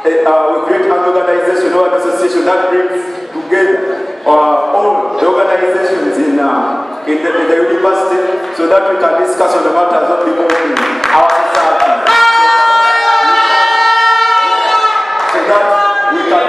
uh, we create an organization or an association that brings together uh, all the organizations in, uh, in, the, in the university so that we can discuss on the matters of developing our society. So that we can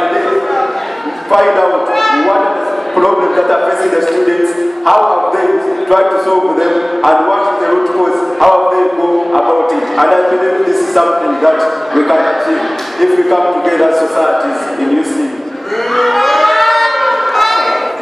find out what problems that are facing the students, how have they tried to solve them, and what is the root cause, how have they go about it. And I believe this is something that we can achieve if we come together as societies in UC.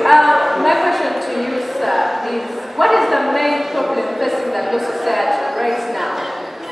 Uh, my question to you, sir, is what is the main problem facing the law society right now?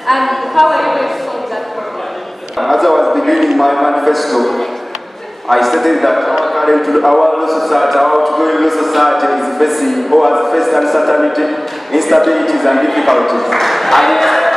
And how are you going to solve that problem? As I was beginning my manifesto, I stated that our current, our law society, our outgoing law society is facing or has faced uncertainty, instabilities and difficulties. And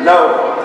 Now,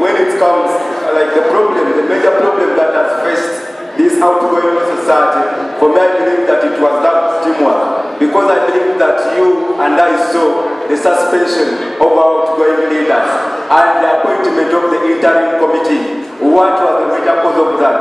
when it comes, like the problem, the major problem that has faced this outgoing society, for me I believe that it was that teamwork. Because I believe that you and I saw the suspension of our outgoing leaders and the appointment of the interim committee. What was the major cause of that?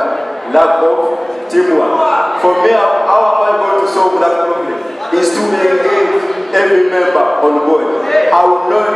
Lack of teamwork. For me, how, am I going to solve that problem? Is to engage every member on board. I will not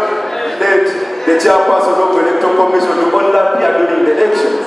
let the chairperson of the electoral commission to only appear during the elections.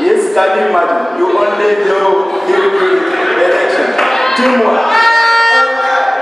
Yes, can you imagine? You only know during the election. Teamwork.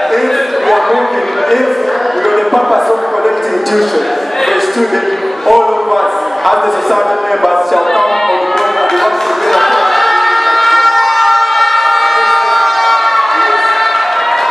If we are moving, if you know the purpose of collecting tuition a student, all of us as the society members shall come on board and work together.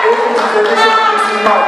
If it is a vision missing mark,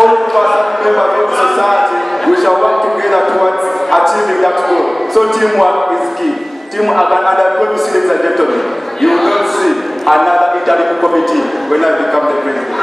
all of us members of society, we shall work together towards achieving that goal. So teamwork is key. Teamwork, and I promise you, ladies and gentlemen, you will not see another interim committee when I become the president.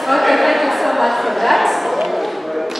Okay, thank you so much for that.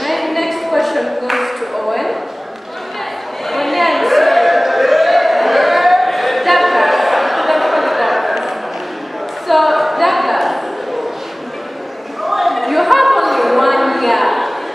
My next question goes to Owen. Owen, I'm sorry. Douglas. Let's call it Douglas. So, Douglas, you have only one year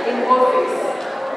in office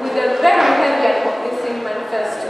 with a very heavy and convincing manifesto.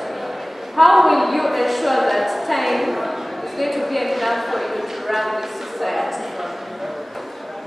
How will you ensure that time is going to be enough for you to run this society?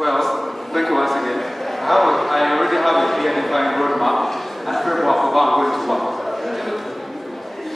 Well, thank you once again. I, have a, I already have a clear defined roadmap and framework of how I'm going to work.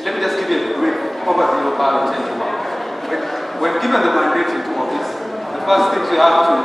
Let me just give you a brief overview of how to work. When, when given the mandate into office, the first things we have to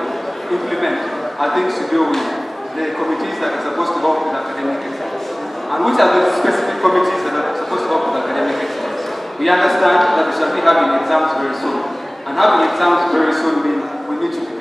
implement are things to do with the committees that are supposed to work with academic excellence. And which are the specific committees that are supposed to work with academic excellence? We understand that we shall be having exams very soon. And having exams very soon means we need to.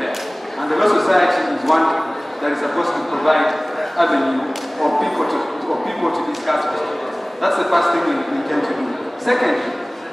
And the Law Society is one that is supposed to provide avenue for people to, for people to discuss. That's the first thing we, intend to do. Second,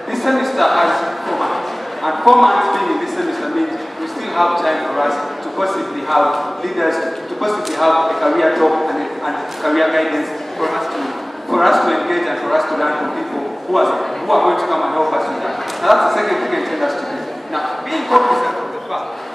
this semester has four months. And four months being in this semester means we still have time for us to possibly have leaders, to possibly have a career talk and, and career guidance for us to for us to engage and for us to learn from people who are, who are going to come and help us with that. Now that's the second thing I intend us to do. Now, being cognizant of the fact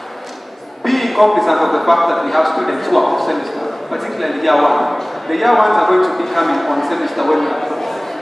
cognizant of the fact that we have students who are off semester, particularly year one. The year ones are going to be coming on semester when.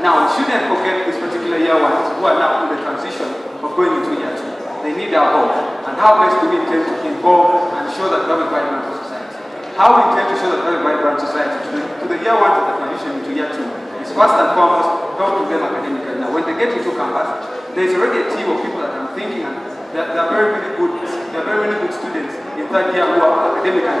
Now, shouldn't forget these particular year ones who are now in the transition of going into year two. They need our help. And how best do we intend to involve and show that we have vibrant society? How we intend to show that we have vibrant society to the, to the year ones that are transitioning into year two is first and foremost help them academically. Now, when they get into campus, there's already a team of people that I'm thinking and there, are very many good, there are very many good students in third year who are academic and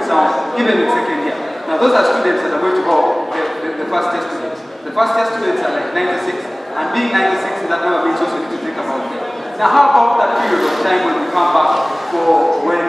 sound, even in second year. Now those are students that are going to help the, the, the first year students. The first year students are like 96, and being 96 in that number means also need to think about them. Now how about that period of time when we come back for when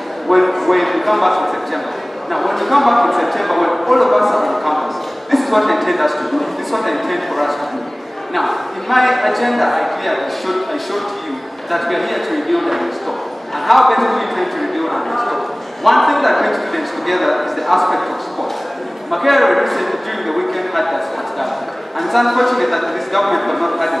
when when we come back in September? Now when we come back in September, when all of us are on campus, this is what I intend us to do. This is what I intend for us to do. Now, in my agenda, I clearly showed, I showed to you that we are here to rebuild and restore. And how best do we intend to rebuild and restore? One thing that brings students together is the aspect of sports. Makera recently during the weekend had their sports gala. And it's unfortunate that this government will not have a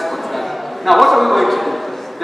sports gala. Now what are we going to do?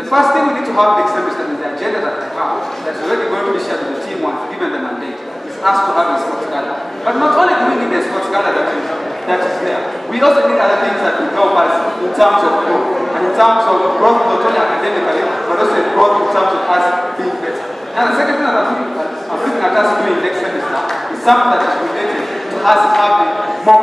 The first thing we need to have next semester is the agenda that I have that's already going to be shared with the team once given the mandate is asked to have a sports gala. But not only do we need a sports gala that is, that is there, we also need other things that will help us in terms of growth. And in terms of growth not only academically, but also growth in terms of us being better. And the second thing that I'm looking at, I'm looking at us doing next semester is something that is related to us having more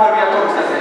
career talks as a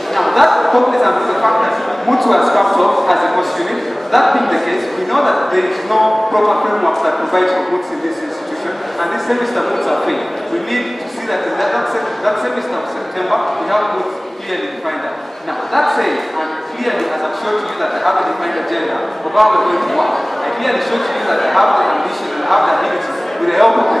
Now that of the fact that moots has scrapped off as a course unit, that being the case, we know that there is no proper framework that provides for moots in this and this semester moots are free. We need to see that in that, that, that semester of September, we have moots clearly defined that. Now, that said, and clearly, as I've showed to you that I have a defined agenda of how we're going to work, I clearly showed to you that I have the ambition and I have the ability, with the help of the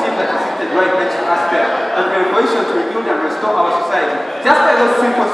team that is seated right next to us there, and we are in position to rebuild and restore our society. Just by those simple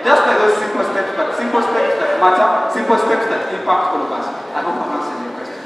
just by those simple steps, but simple steps that matter, simple steps that impact all of us. I hope I'm answering your question.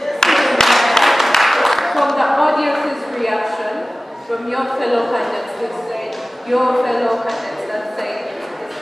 From the audience's reaction, from your fellow candidates who say, your fellow candidates that say,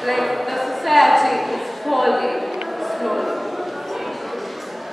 like the society is falling slowly.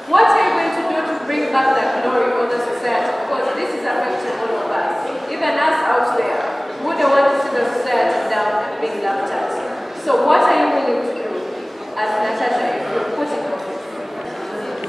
What are you going to do to bring back that glory for the society? Because this is affecting all of us. Even us out there, who don't want to see the society down and being laughed at. So what are you willing to do as Natasha if you're putting?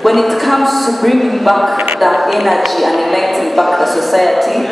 When it comes to bringing back the energy and igniting back the society,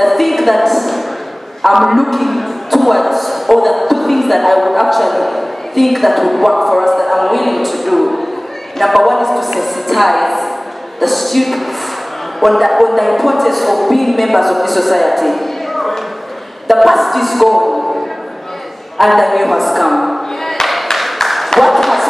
the thing that I'm looking towards, or the two things that I would actually think that would work for us that I'm willing to do, number one is to sensitize the students on the, on the importance of being members of the society. The past is gone, and the new has come. What has.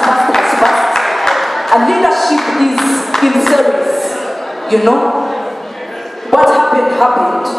And leadership is in service, you know. What happened, happened.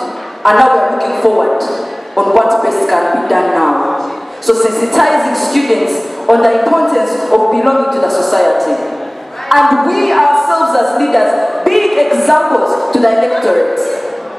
And now we're looking forward on what best can be done now. So sensitizing students on the importance of belonging to the society. And we ourselves as leaders being examples to the electorate.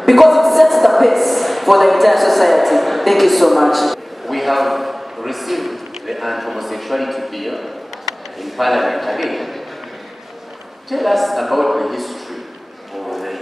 Because it sets the pace for the entire society. Thank you so much. We have received the anti-homosexuality bill in Parliament again. Tell us about the history of the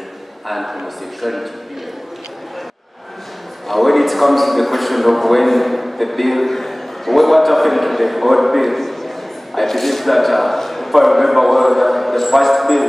anti-homosexuality bill. Uh, when it comes to the question of when the bill, what, happened to the old bill, I believe that, uh, if I remember well, the, the first bill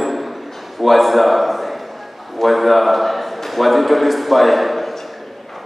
was, uh, was, uh, was introduced by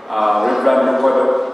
uh, Reverend Nkodo.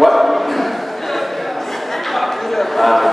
What? Uh,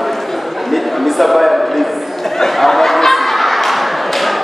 Mr. Bayan, please. I'm addressing.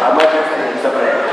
I'm addressing Mr. Bayan.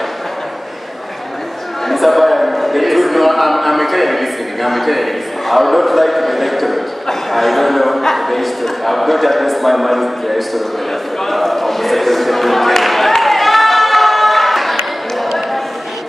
Mr. Bayan, the Yes, truth no, I'm, I'm entirely listening. I'm entirely listening. I would not like the electorate. I don't know the history. I have not addressed my mind with the history of the uh.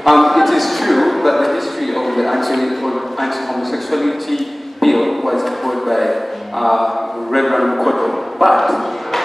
Um, it is true that the history of the anti- anti-homosexuality bill was put by uh, Reverend Mukodo. But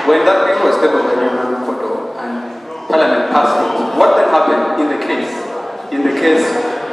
when that bill was tabled by Reverend Mukodo and Parliament passed it, what then happened in the case? In the case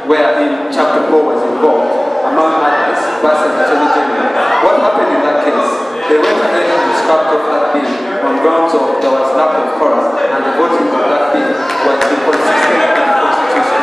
where in chapter 4 was involved, among others, Bass and Attorney General, what happened in that case? They went ahead and scrapped off that bill on grounds of there was lack of quorum and the voting of that bill was inconsistent with the Constitution.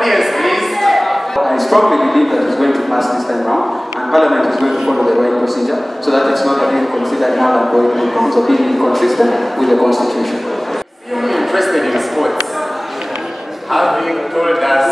Audience, please. I strongly believe that it's going to pass this time round, and Parliament is going to follow the right procedure so that it's not again considered null and void terms of being inconsistent with the Constitution. You're interested in sports. Having told us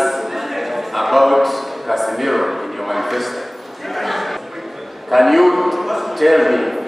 about Casemiro in your manifesto, can you tell me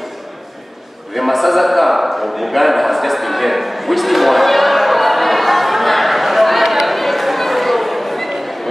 the Masaza Cup of Uganda has just been held. Which team won?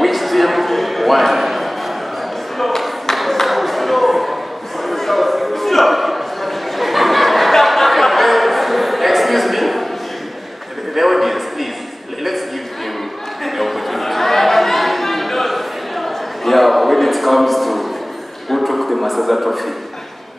Which team won? Excuse me. The- audience, please. Let's give him the opportunity. Yeah, when it comes to who took the Masaza trophy,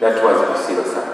that was Busiro San.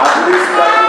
At least that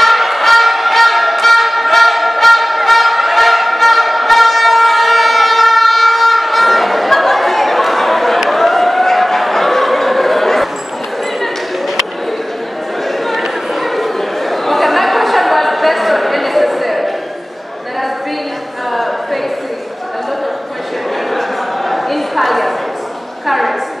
Parliament currently.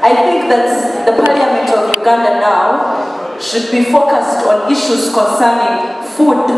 I think that the Parliament of Uganda now should be focused on issues concerning food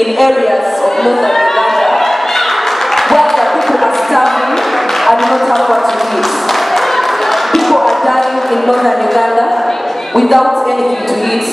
in areas of northern Uganda where the people are starving and not have what to eat. People are dying in northern Uganda without anything to eat,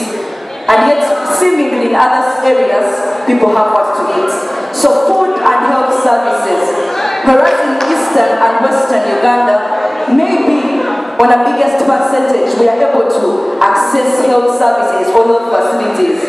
and yet seemingly in other areas, people have what to eat. So food and health services, whereas in eastern and western Uganda, maybe on a biggest percentage, we are able to access health services or health facilities.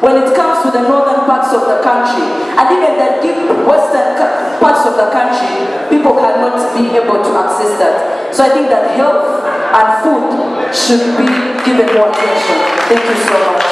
When it comes to the northern parts of the country, and even the deep western parts of the country, people cannot be able to access that. So I think that health and food should be given more attention. Thank you so much.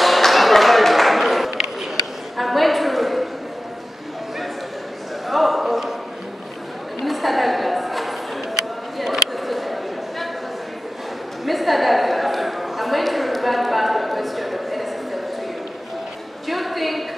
I'm going to. Oh, oh. Mr. Douglas. Yes, that's okay. Mr. Douglas, I'm going to revert back the question of NSSF to you. Do you think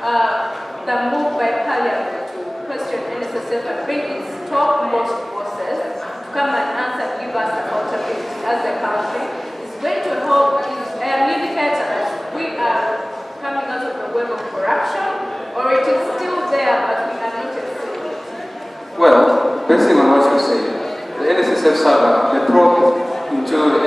uh, the move by Parliament to question NSSF and bring its topmost bosses to come and answer, give us accountability as the country is going to help alleviate us? We are coming out of the web of corruption, or it is still there but we are not seeing it? Well, basing on what you say, the NSSF saga, the probe into the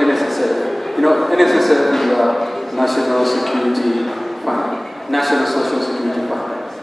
NSSF, you know, NSSF is a National Security Fund, National Social Security.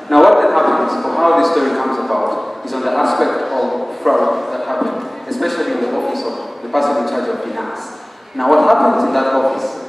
Now what then happens, or how this story comes about, is on the aspect of fraud that happened, especially in the office of the person in charge of finance. Now what happens in that office,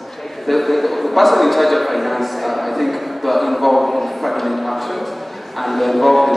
the, the, the person in charge of finance, uh, I think, they are involved in fraudulent actions, and they're involved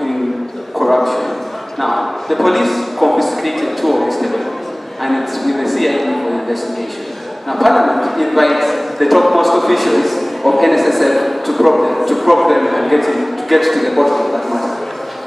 in, in corruption. Now, the police confiscated two of his statements, and it's with the CID for investigation. Now, Parliament invites the topmost officials of NSSF to probe them, to probe them and get, in, to get to the bottom of that matter.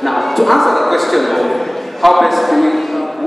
Now, to answer the question of how best do we,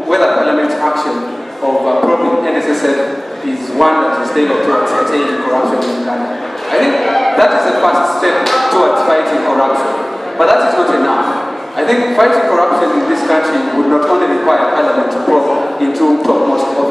whether Parliament's action of uh, probing NSSF is one that is tailored towards attaining corruption in Uganda, I think that is the first step towards fighting corruption. But that is not enough. I think fighting corruption in this country would not only require Parliament to probe into topmost.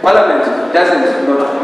Parliament doesn't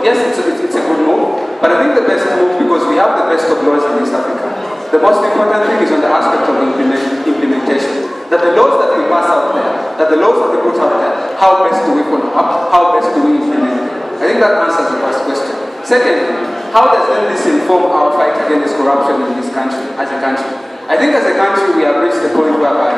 yes, it's a, it's a good move, but I think the best move, because we have the best of laws in East Africa, the most important thing is on the aspect of implement, implementation. That the laws that we pass out there, that the laws that we put out there, how best do we follow up, how best do we implement? I think that answers the first question. Secondly, how does then this inform our fight against corruption in this country, as a country? I think as a country we have reached the point whereby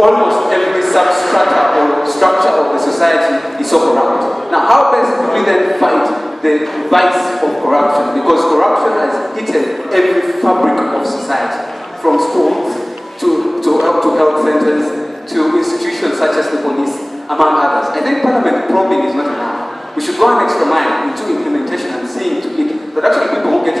almost every substrata or structure of the society is so corrupt. Now how best do we then fight the vice of corruption? Because corruption has eaten every fabric of society, from schools to, to, to health centers to institutions such as the police, among others. I think parliament probing is not enough. We should go an extra mile into implementation and seeing to it that actually people who get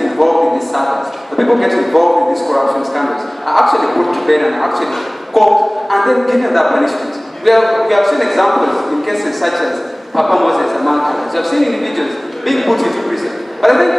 involved in these sagas, the people who get involved in these corruption scandals, are actually put to bed and actually caught and then given that punishment. We have, we have seen examples in cases such as Papa Moses and others. We have seen individuals being put into prison. But I think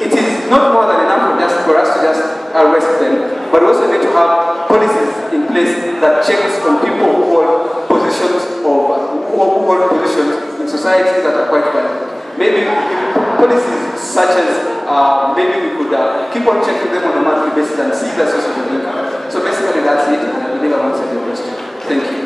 it is not more than enough for, just, for us to just arrest them, but we also need to have policies in place that checks on people who hold positions of who hold positions societies that are quite violent. Maybe policies such as uh, maybe we could uh, keep on checking them on a monthly basis and see their sources of income. So basically that's it, and I believe I've answered your question. Thank you.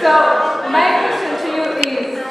So, my question to you is,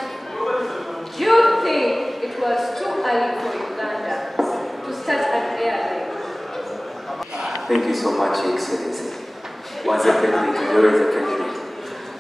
do you think it was too early for Uganda to start an airline? Thank you so much, Your Excellency. Once a president, is always a president.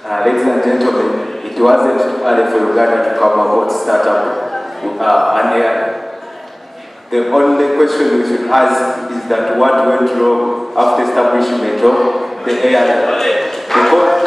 Uh, ladies and gentlemen, it wasn't early for Uganda to come about start up uh, an airline. The only question we should ask is that what went wrong after establishment of the airline. Because,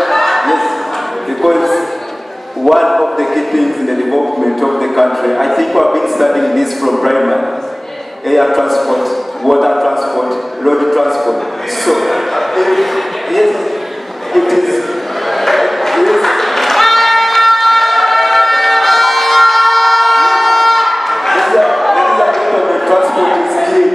yes, because one of the key things in the development of the country, I think we've been studying this from primary, air transport, water transport, road transport. So, if, yes, it is,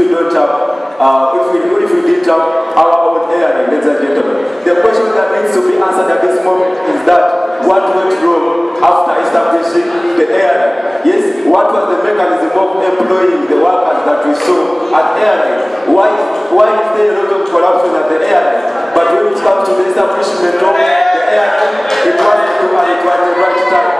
we don't have, uh, if we if we didn't have our own airline, ladies and gentlemen. The question that needs to be answered at this moment is that what went wrong after establishing the airline? Yes, what was the mechanism of employing the workers that we saw at airline? Why why is there a lot of corruption at the airline? But when it comes to the establishment of the airline, it was to and it was the right time.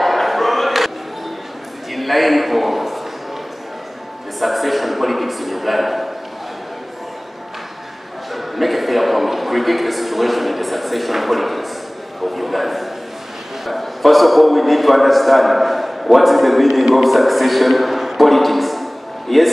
In line of the succession politics in Uganda, make a fair comment, critique the situation in the succession politics of Uganda. First of all, we need to understand what is the meaning of succession politics. Yes,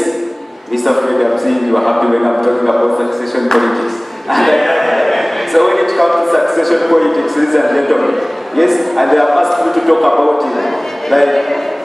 Mr. Fred, I'm seeing you are happy when I'm talking about succession politics. so when it comes to succession politics, ladies and gentlemen, yes, and they have asked me to talk about it. Like,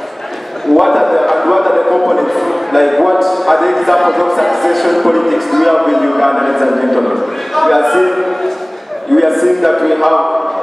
what are the and what are the components? Like, what are the examples of succession politics we have in Uganda, ladies and gentlemen? We are seeing, we are seeing that we have.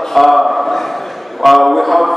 Uh, uh, we have,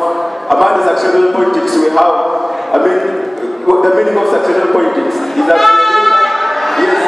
among the succession politics, we have, I mean, the meaning of succession politics is that, yes,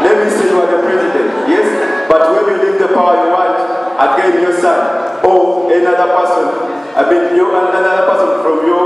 let me say you are president, yes, but when you leave the power you want, again your son, or another person, I mean, you and another person from your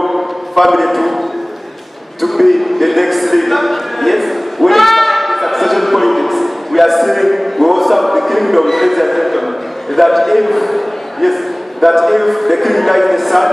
family to, to be the next leader, yes, when to succession politics, we are seeing, we also have the kingdom, ladies and gentlemen, that if, yes, that if the king dies, the son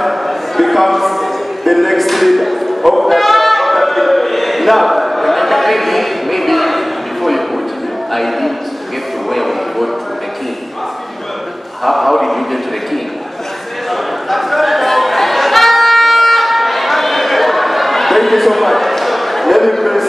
becomes the next leader of kingdom. Now, maybe, maybe before you continue, I didn't get to where we got to the king. How, how did you get to the king? Thank you so much. Let me press,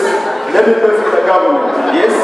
let me press the government. Yes?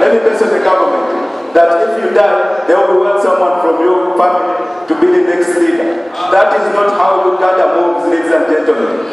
Let me press the government. That if you die, they will want someone from your family to be the next leader. That is not how Uganda moves, ladies and gentlemen.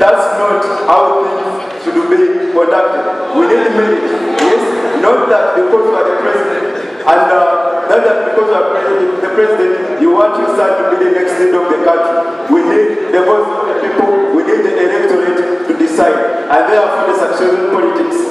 That's not how things should be conducted. We need merit. Yes? Not that because you are the president and uh, not that because president, the president, you want your son to be the next leader of the country. We need the voice of the people, we need the electorate to decide. And therefore the succession politics.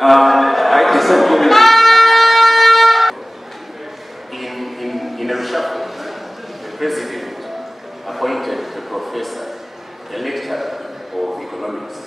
Uh, I disagree with In, in, in a reshuffle, the president appointed a professor, a lecturer of economics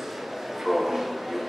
from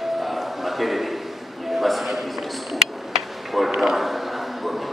uh, Makerere University Business School called Ram Gomi,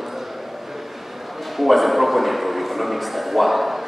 who was a proponent of economics that work.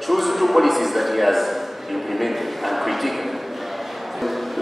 Choose two policies that he has implemented and critiqued.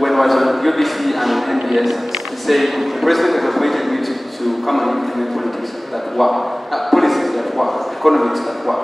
When I was on UBC and NBS, he said the president has appointed me to, to come and implement politics that work, uh, policies that work, economics that work.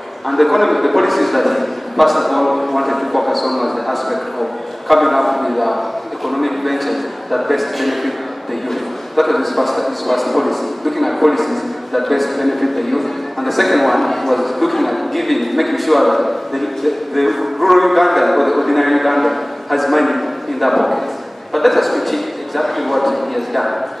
And the, economic, the policies that first of wanted to focus on was the aspect of coming up with uh, economic ventures that best benefit the youth. That was his first, his first policy, looking at policies that best benefit the youth. And the second one was looking at giving, making sure that the, the, the rural Uganda or the ordinary Uganda has money in their pockets. But let us critique exactly what he has done.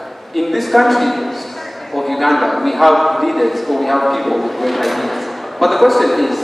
In this country of Uganda, we have leaders or we have people with great ideas. But the question is,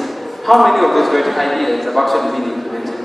how many of those great ideas have actually been implemented?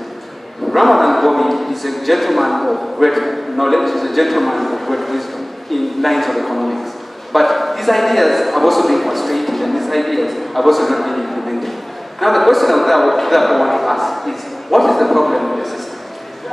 Ramadan Gomi is a gentleman of great knowledge, is a gentleman of great wisdom in lines of economics. But these ideas have also been frustrated and these ideas have also not been implemented. Now the question that I want to ask is, what is the problem with the system?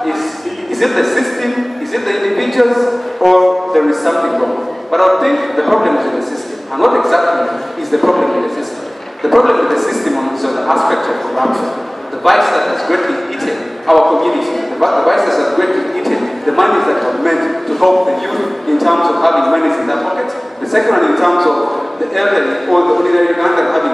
Is, is it the system, is it the individuals, or there is something wrong? But I think the problem is with the system. And what exactly is the problem with the system? The problem with the system is on the aspect of corruption. The vice that has greatly eaten our community, the, the vice that has greatly eaten the monies that were meant to help the youth in terms of having monies in their pockets. The second one in terms of the elderly or the ordinary Ugandan having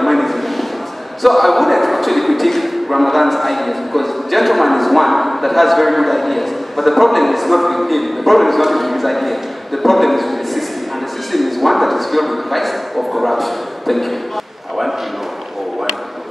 monies in their pockets. So I wouldn't actually critique Ramadan's ideas because gentleman is one that has very good ideas. But the problem is not with him. The problem is not with his ideas. The problem is with the system. And the system is one that is filled with vice of corruption. Thank you. I want to know, or want to know,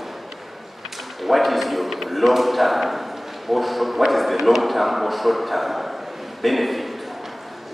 what is your long-term or short, what is the long-term or short-term benefit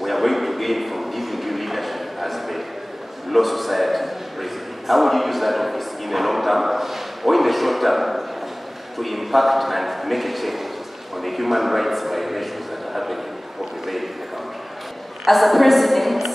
we are going to gain from giving you leadership as the Law Society president? How will you use that office in the long term or in the short term to impact and make a change on the human rights violations that are happening or prevail in the country. As a president,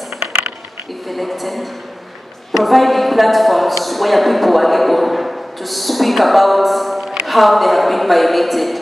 if elected, providing platforms where people are able to speak about how they have been violated,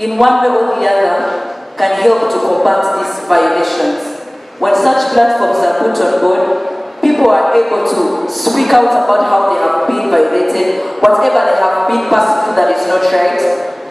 in one way or the other, can help to combat these violations. When such platforms are put on board, people are able to speak out about how they have been violated, whatever they have been passing through that is not right,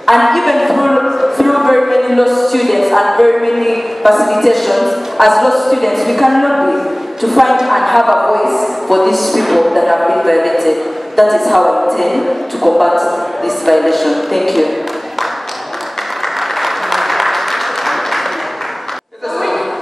and even through, through very many law students and very many facilitations, as law students, we can lobby to find and have a voice for these people that have been violated. That is how I intend to combat this violation. Thank you.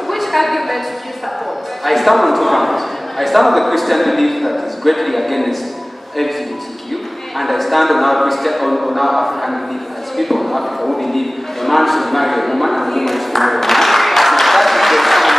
Which argument do you support? I stand on two grounds. I stand on the Christian belief that is greatly against LGBTQ, and I stand on our Christian, on, on our African belief as people in Africa who believe a man should marry a woman and a woman should marry a man. That is the stand.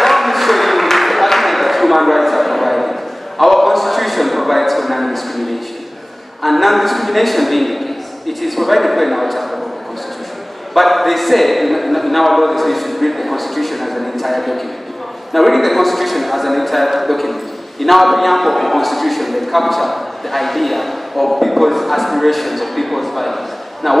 Allow me to show you the argument that human rights are provided. Our constitution provides for non-discrimination, and non-discrimination being the case, it is provided for in our chapter of the constitution. But they say in, in, our law they say you should read the constitution as an entire document. Now, reading the Constitution as an entire document, in our preamble of the Constitution, they capture the idea of people's aspirations, of people's values. Now,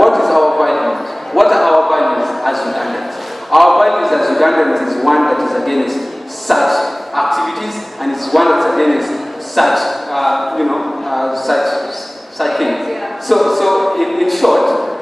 what is our values? What are our values as Ugandans? Our values as Ugandans is one that is against such activities, and it's one that's against such, uh, you know, uh, such, such things. So, so in, in short,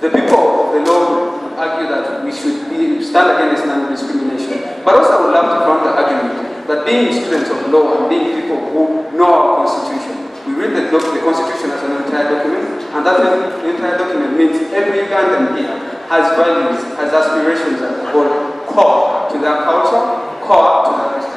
the people of the law argue that we should be, stand against non-discrimination. But also I would love to counter the argument that being students of law and being people who know our constitution, we read the, the constitution as an entire document, and that entire document means every Ugandan here has values, has aspirations that hold core to their culture, core to their.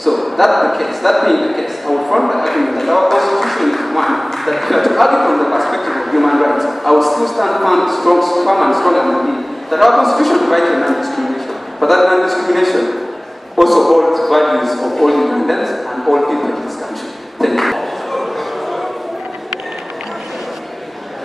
So that's the case. That being the case, I would front the argument that our constitution is one that if you are to argue from the perspective of human rights, I would still stand firm, strong, firm and stronger than me that our constitution provides for non-discrimination, but that non-discrimination also holds values of all Ugandans and all people in this country. Thank you.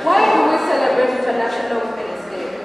Why do we celebrate International Women's Day?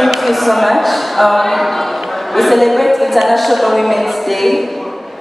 Thank you so much. Um, we celebrate International Women's Day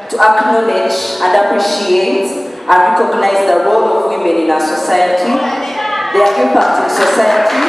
to acknowledge and appreciate and recognize the role of women in our society, their impact in society,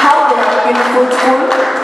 how they have been fruitful,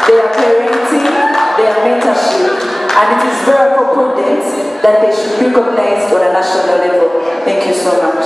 their parenting, their mentorship, and it is very appropriate that they should be recognized on a national level. Thank you so much.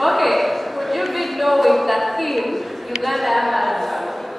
Okay, would you be knowing that theme Uganda has,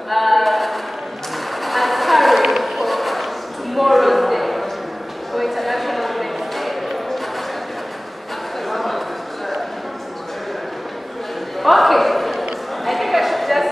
uh, has carried for tomorrow's day, for International Women's Day? Okay, I think I should just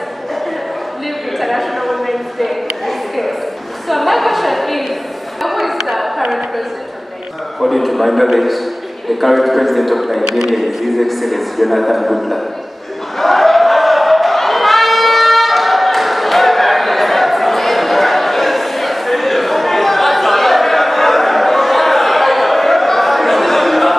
leave International Women's Day in. So my question is, who is the current president of Nigeria? According to my knowledge, the current president of Nigeria is His Excellency Jonathan Goodluck.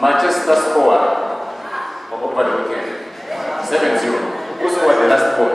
Manchester score over the weekend 7-0. Who scored the last goal?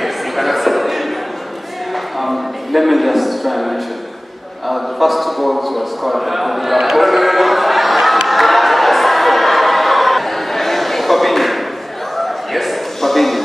Yes, you can answer. Um, let me just try and mention. Uh, the first two goals were scored by Kodiga. Fabinho. Yes? Fabinho.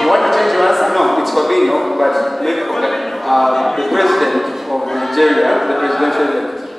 You want to change your answer? No, it's Fabinho, but maybe, uh, the president of Nigeria, the presidential elect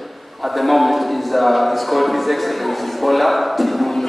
at the moment is, uh, is called His Excellency Bola Tinubu.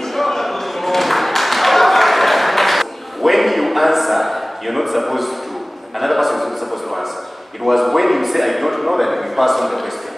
When you answer, you're not supposed to, another person is not supposed to answer. It was when you say, I don't know, that we pass on the question.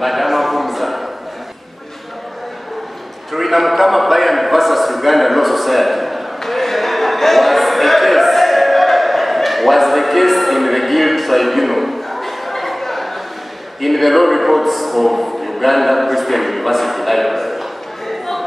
Madam Akumza. Turina Mukama Bayan versus Uganda Law Society was the case, was the case in the Guild Tribunal in the law reports of Uganda Christian University Library.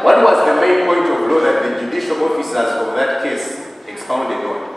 What was the main point of law that the judicial officers of that case expounded on.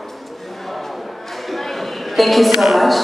Thank you so much.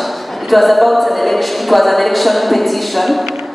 It was about an election. It was an election petition,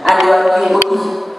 and you, were- you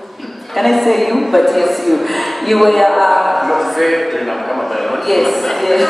can I say you? But yes, you. You were. Uh, Not say tunamkama but not yes, yes.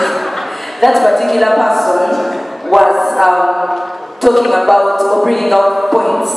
That particular person was um, talking about or bringing out points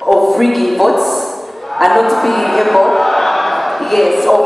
of rigging votes and not being able, yes, of,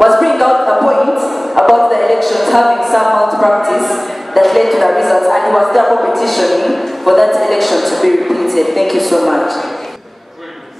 was bringing out a point about the elections having some malpractice that led to the results, and he was therefore petitioning for that election to be repeated. Thank you so much.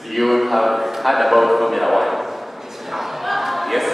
You have heard about Formula One. Yes?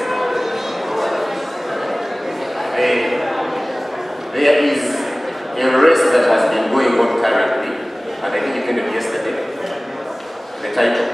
There, there is a race that has been going on currently, and I think it ended yesterday. The title.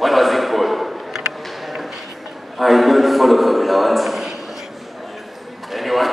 What was it called? I don't follow Formula One. Anyone?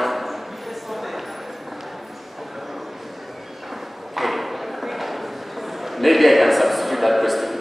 Maybe I can substitute that question.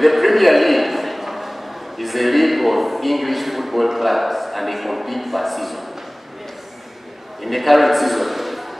The Premier League is a league of English football clubs and they compete per season. In the current season,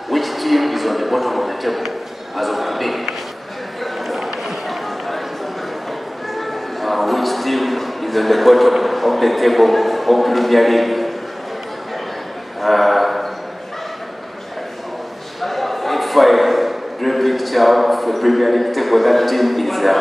which team is on the bottom of the table as of today? Uh, which team is on the bottom of the table of Premier League? Uh, if I draw a picture of the Premier League table, that team is uh,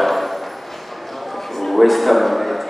West Ham United.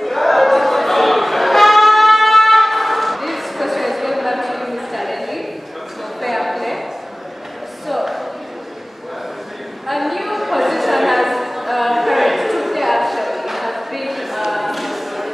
This question is going back to you, Mr. Eli, for fair play. So, a new position has uh, correct today actually has been uh,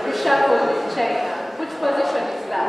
reshuffled in China. Which position is that?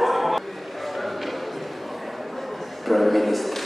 Prime Minister.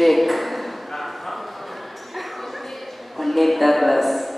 Jake. Or Nate Douglas.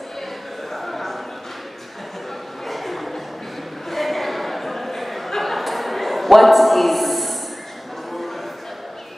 What is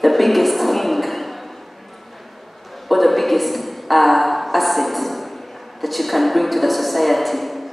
the biggest thing or the biggest uh, asset that you can bring to the society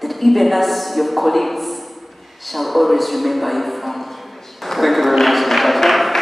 that even as your colleagues shall always remember you from? Thank you very much,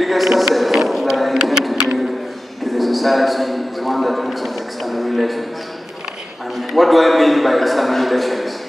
biggest asset that I intend to bring to the society is one that looks at external relations. And what do I mean by external relations?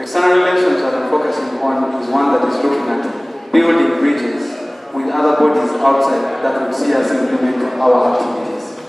External relations that I'm focusing on is one that is looking at building bridges with other bodies outside that will see us implement our activities.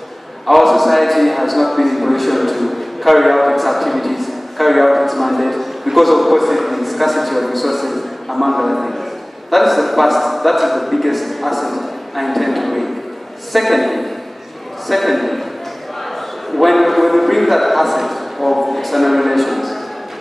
Our society has not been in position to carry out its activities, carry out its mandate, because of scarcity of resources, among other things. That is the first, that is the biggest asset I intend to bring. Secondly, secondly, when, when we bring that asset of external relations,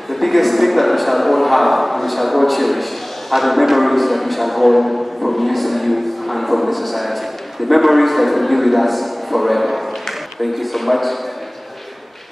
the biggest thing that we shall all have and we shall all cherish are the memories that we shall hold from UCU and from the society. The memories that will be with us forever. Thank you so much.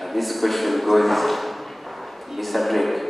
And this question goes to Mr. Drake.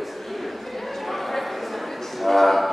Uh,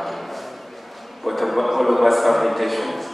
but all of us have intentions,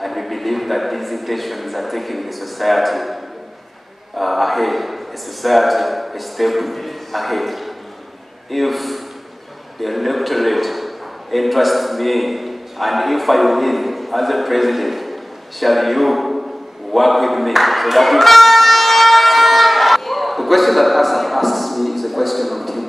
and we believe that these intentions are taking the society uh, ahead, a society a step ahead. If the electorate entrusts me, and if I win as a president, shall you work with me so that The question that asks me is a question of teamwork.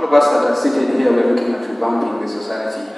All of us that are seated here, we're looking at revamping the society.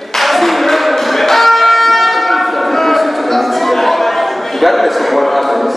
Regardless of what happens,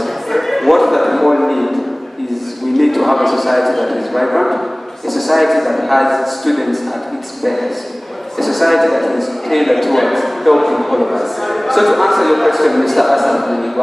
what that we all need is we need to have a society that is vibrant, a society that has students at its best, a society that is tailored towards helping all of us. So to answer your question, Mr. Asan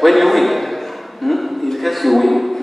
when you win, hmm, in case you win,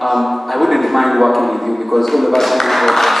um, I wouldn't mind working with you because all of us Natasha,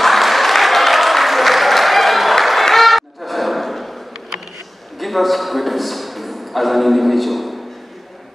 give us greatest as an individual.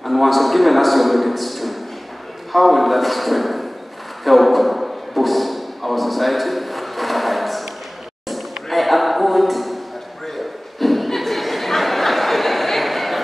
And once you've given us your greatest strength, how will that strength help boost our society? I am good.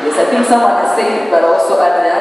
yes, I think someone has said it, but also add that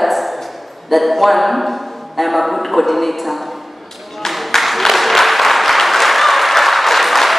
that one, a good coordinator.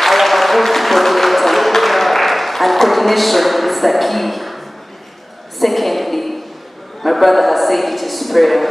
I am a good coordinator, and coordination is the key. Secondly, my brother has said it is prayer.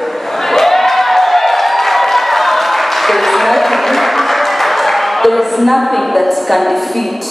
There is nothing, there is nothing that can defeat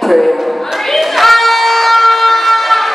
prayer.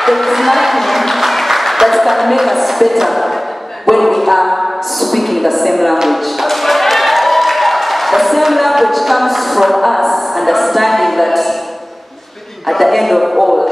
There is nothing that can make us better are speaking the same language. The same language comes from us understanding that at the end of all,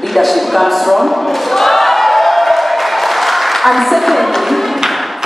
leadership comes from. And secondly,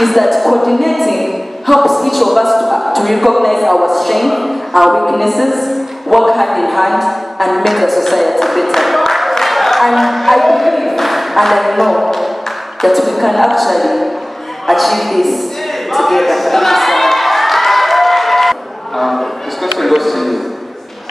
is that coordinating helps each of us to, to recognize our strength, our weaknesses, work hand in hand, and make the society better. And I believe and I know that we can actually achieve this together. Um, this question goes to you.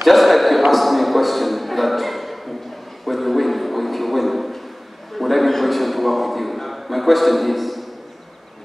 Just like you asked me a question that when you win or if you win, would I be patient to work with you? My question is,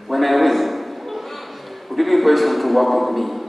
when I win, would you be patient to work with me?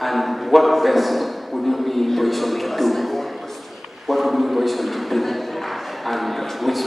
And what best would you be patient to do? What you be patient to do? And which, which,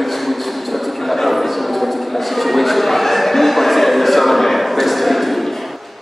which, which particular office, which particular situation do you consider yourself best fitting?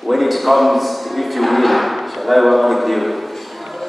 When it comes if you win, shall I work with you?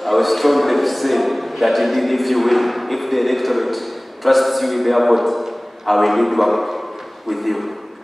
I will strongly say that indeed if you win, if the electorate trusts you in the airport, I will indeed work with you.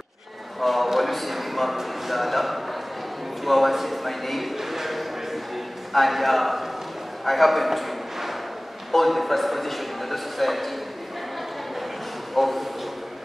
Uh, Walusi Mima Zala. Two hours is my name. And uh, I happen to hold the first position in the Society of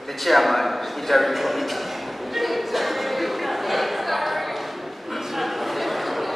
the chairman, interim committee.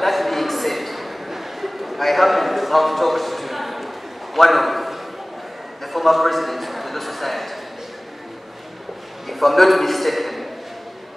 That being said, I happen to have talked to one of the former presidents of the Society. If I'm not mistaken,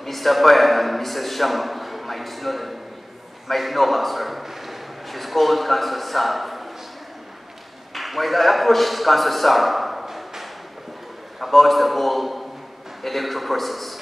Mr. Bayan and Mrs. Shama might know them, might know her, sorry. She's called Council Sarah. When I approached Council Sarah about the whole electoral process,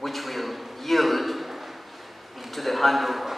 which will yield into the handover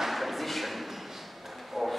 and transition of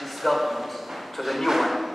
this government to the new one,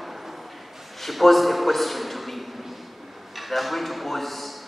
she posed a question to me that I'm going to pose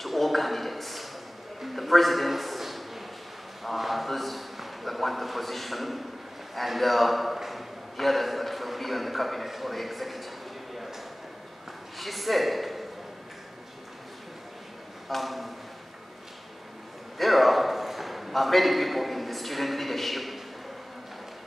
to all candidates. The presidents, uh, those that want the position, and uh, the others that will be on the cabinet or the executive. She said, um, there are, are many people in the student leadership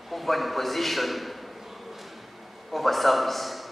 who a position over service,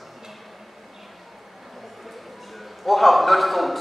or have not thought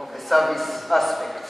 of the service aspect,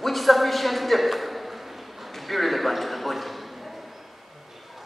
which sufficient depth to be relevant to the body.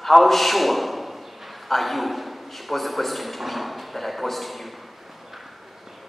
How sure are you, she posed the question to me that I posed to you,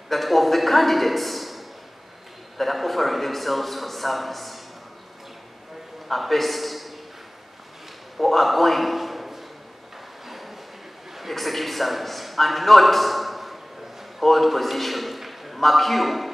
that of the candidates that are offering themselves for service are best or are going to execute service and not hold position. Mark you,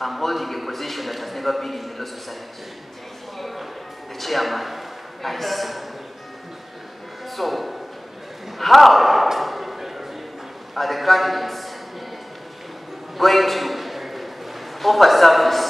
I'm holding a position that has never been in the law society. The chairman, I see. So, how are the candidates going to offer service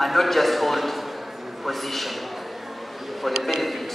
and not just hold position for the benefit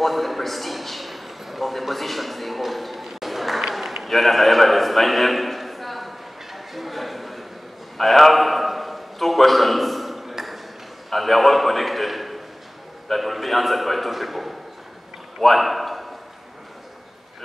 or the prestige of the positions they hold? Yona Hayaba is my name. I have two questions, and they are all connected, that will be answered by two people. One,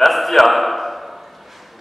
last year,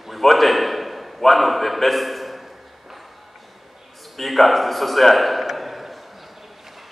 we voted one of the best speakers the society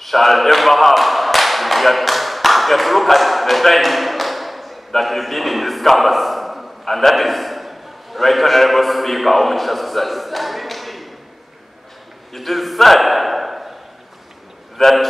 shall ever have. If you look at the time that we've been in this campus, and that is Right Honorable Speaker Omugisha Susan. It is said that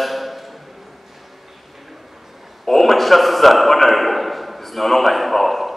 Omugisha Susan Honorable is no longer in power.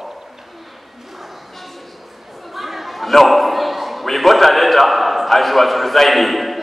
No. We got a letter, I she was resigning.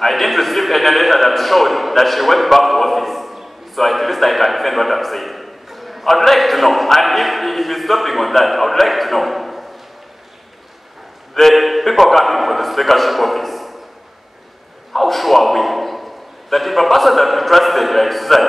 I didn't receive any letter that showed that she went back to office. So at least I can defend what I'm saying. I would like to know, and if, if he's stopping on that, I would like to know the people coming for the speakership office. How sure are we that if a person that we trusted like Susan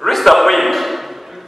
reached a point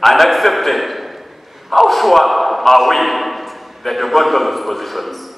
and accepted, how sure are we that going to those positions?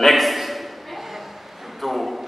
Next, to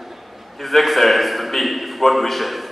His Excellency to be, if God wishes,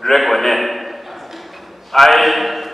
Greg Onen. I,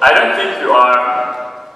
I don't think you are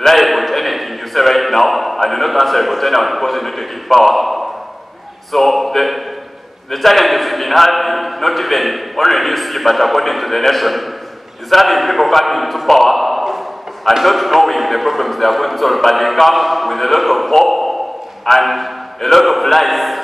liable to anything you say right now. I do not answer about anyone because you're not taking power. So the, the challenges we've been having, not even only UC, but according to the nation, is having people coming into power and not knowing the problems they are going to solve, but they come with a lot of hope and a lot of lies,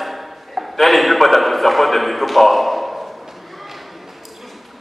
telling people that will support them into power.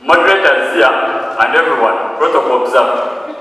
Moderators here and everyone, protocol observer.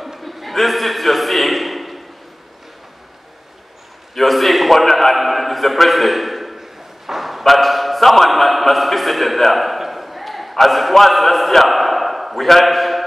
These seats you're seeing, you're seeing one and is the president. But someone must be seated there. As it was last year, we had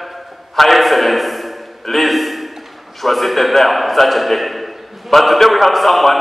High Excellence Liz. She was seated there on such a day. But today we have someone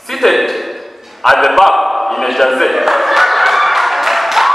seated at the back in a chaise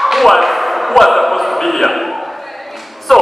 who was, who was supposed to be here. So,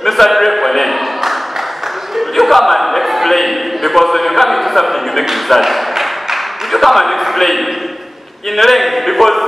Mr. Onen, will you come and explain? Because when you come into something, you make research. Will you come and explain in length? Because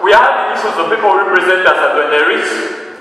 we are issues of people who represent us, and when they reach,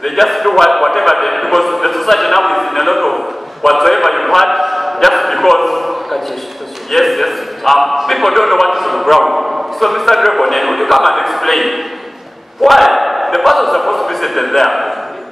they just do what, whatever they do Because the society now is in a lot of whatsoever you had, just because. Yes, yes. Um, people don't know what is on the ground. So, Mr. Onen, will you come and explain why the person supposed to be seated there?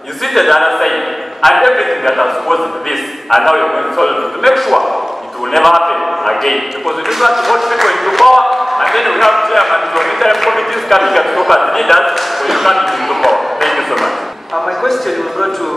You sit at the other side, and everything that has caused this, and now you're going to solve it to make sure it will never happen again. Because we just want to vote people into power, and then we have chairman from interim committees coming and look as leaders when you come into power. Thank you so much. Uh, my question will go to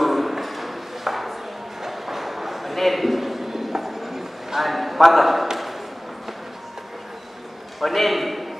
Onen and Mother. Onen,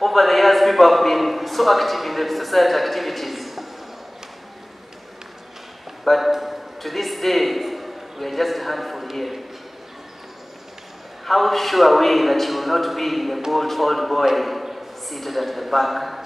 over the years people have been so active in the society activities. But to this day, we are just a handful here. How sure are we that you will not be the good old boy seated at the back?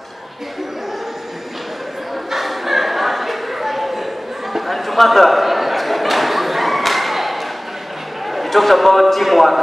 And to mother, you talked about teamwork.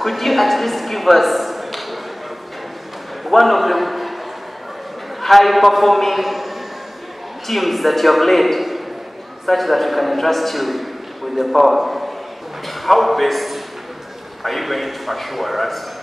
Could you at least give us one of the high performing teams that you have led such that we can entrust you with the power? How best are you going to assure us,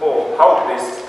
or how best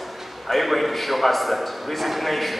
are you going to show us that resignation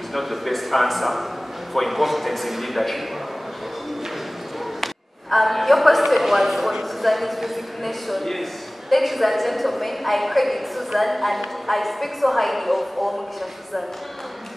is not the best answer for incompetence in leadership? Um, your question was on Susan's resignation. Yes. Ladies and gentlemen, I credit Susan and I speak so highly of all Omugisha Susan.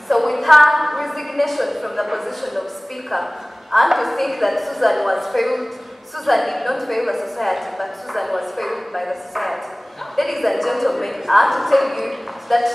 So with her resignation from the position of speaker, and to think that Susan was failed, Susan did not fail the society, but Susan was failed by the society. Ladies and gentlemen, I have to tell you that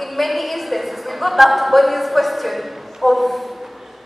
in many instances, we go back to Bonnie's question of,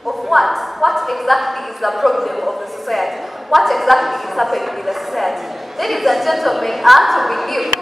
of what? What exactly is the problem of the society? What exactly is happening in the society? Ladies and gentlemen, I have to believe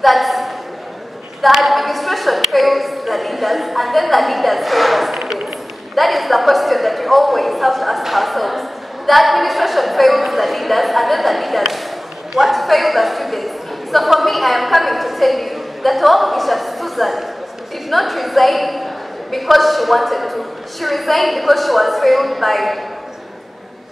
that the administration fails the leaders and then the leaders fail the students. That is the question that we always have to ask ourselves. The administration fails the leaders and then the leaders, what fail the students? So for me, I am coming to tell you that all Omugisha Susan did not resign because she wanted to. She resigned because she was failed by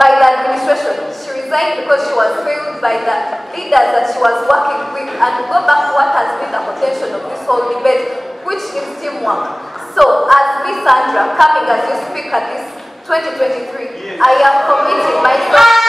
by the administration. She resigned because she was failed by the leaders that she was working with. And to go back to what has been the potential of this whole debate, which is teamwork. So, as Miss Sandra, coming as you speak at this 2023, I am committing myself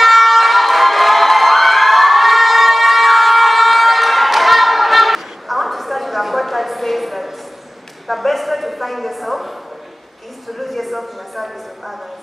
yourself is to lose yourself in the service of others.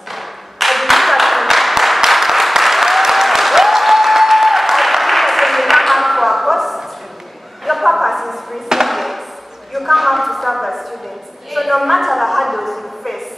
You come out for a course, your purpose is for students. You come out to serve as students. So no matter the hurdles you face,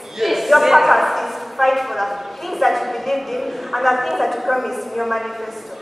your purpose is to fight for the things that you believe in and the things that you promised in your manifesto.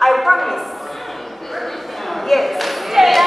I promise. Yes. Yes.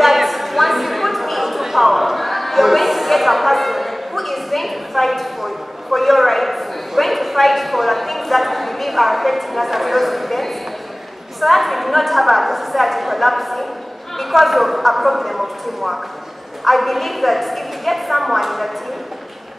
yes. Once you put power, you're going to get a person who is going to fight for, for your rights, going to fight for the things that we believe are affecting us as those students, so that we do not have our society collapsing because of a problem of teamwork. I believe that if you get someone in the team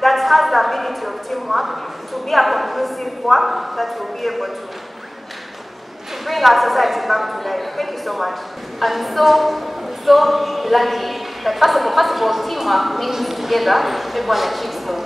that has the ability of teamwork to be a conclusive work that will be able to, to bring our society back to life. Thank you so much. I'm so, so lucky that first of all, first of all, teamwork means together everyone achieves more.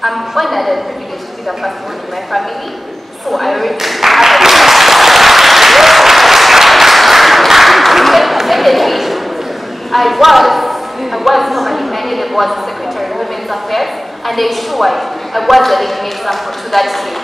I'm honored and privileged to be the first one in my family, so I already Secondly, I was, I was my name was Secretary of Women's Affairs, and I sure I was a leading example to that team.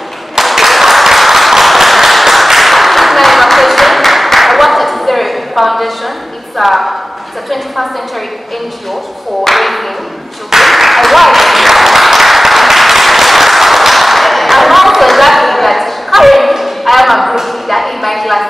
My question, I worked at Zero Foundation. It's a, it's a 21st century NGO for raising children. I was. I'm also lucky that currently I am a group leader in my class.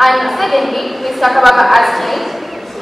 And secondly, Mr. Kabaka asked me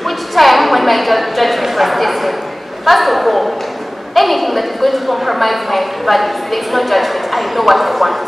which time when my judgment was tested. First of all, anything that is going to compromise my values, there is no judgment. I know what I want.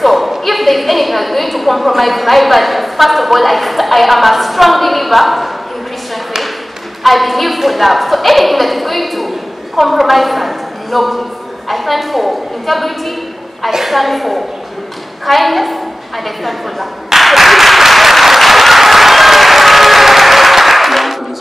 So, if there is anything that's going to compromise my values, first of all, I, I am a strong believer in Christian faith. I believe for love. So, anything that is going to compromise that, no please. I stand for integrity, I stand for kindness, and I stand for love.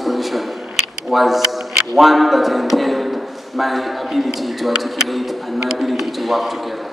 position was one that entailed my ability to articulate and my ability to work together.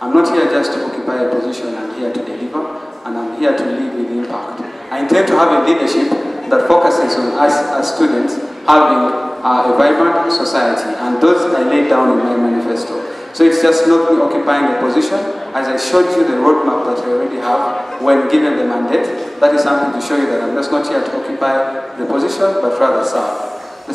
I'm not here just to occupy a position, I'm here to deliver, and I'm here to lead with impact. I intend to have a leadership that focuses on us as students having uh, a vibrant society, and those I laid down in my manifesto. So it's just not me occupying a position, as I showed you the roadmap that I already have when given the mandate. That is something to show you that I'm just not here to occupy the position, but rather serve. The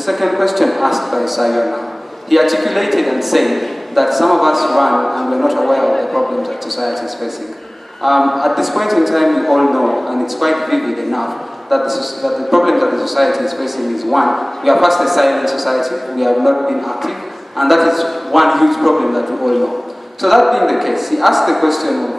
second question asked by Sayona, he articulated and said that some of us run and we're not aware of the problems that society is facing. Um, at this point in time, we all know, and it's quite vivid enough, that the, that the problem that the society is facing is one, we are first a silent society, we have not been active, and that is one huge problem that we all know. So that being the case, he asked the question of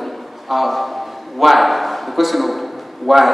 uh, why, the question of why,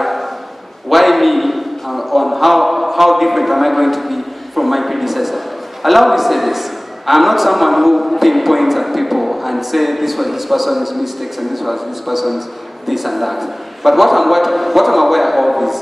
why me, uh, on how, how different am I going to be from my predecessor. Allow me to say this. I'm not someone who pinpoints at people and say this was this person's mistakes and this was this person's this and that. But what I'm, what, what I'm aware of is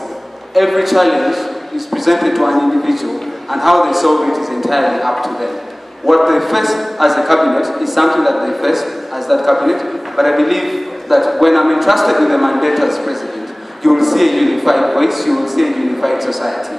every challenge is presented to an individual and how they solve it is entirely up to them. What they face as a cabinet is something that they face as that cabinet, but I believe that when I'm entrusted with the mandate as president, you will see a unified voice, you will see a unified society.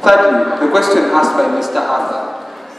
Thirdly, the question asked by Mr. Arthur.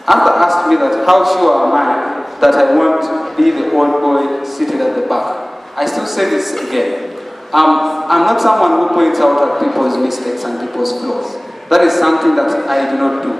Arthur asked me that how sure am I that I won't be the old boy seated at the back. I still say this again. Um, I'm not someone who points out at people's mistakes and people's flaws. That is something that I do not do.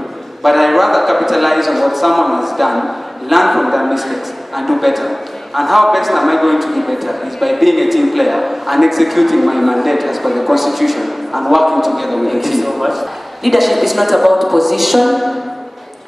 But I rather capitalize on what someone has done, learn from their mistakes, and do better. And how best am I going to be better is by being a team player and executing my mandate as per the constitution and working together with the team. so much. Leadership is not about position.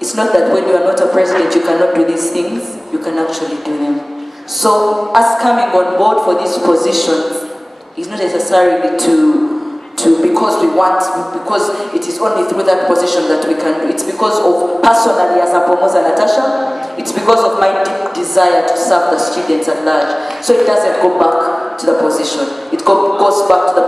It's not that when you are not a president, you cannot do these things. You can actually do them. So, us coming on board for these positions is not necessarily to, to because we want, because it is only through that position that we can do. It's because of personally as a Pomoza Natasha, it's because of my deep desire to serve the students at large. So it doesn't go back to the position. It go, goes back to the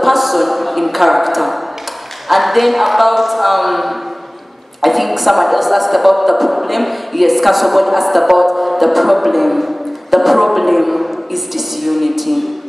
person in character. And then about, um, I think someone else asked about the problem. Yes, Councilman asked about the problem. The problem is disunity.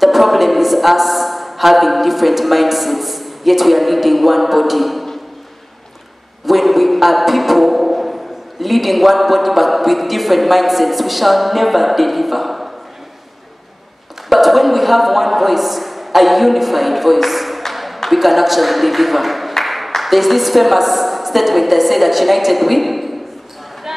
The problem is us having different mindsets, yet we are leading one body. When we are people leading one body but with different mindsets, we shall never deliver. But when we have one voice, a unified voice, we can actually deliver. There's this famous statement that says that united we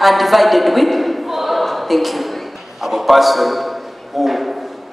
and divided with? Thank you. I'm a person who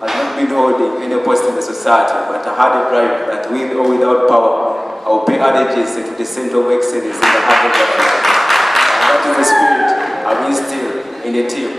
has not been holding any post in the society, but I had a drive that with or without power, I will pay allegiance to the center of excellence in the heart of Africa. The spirit I instill in the team.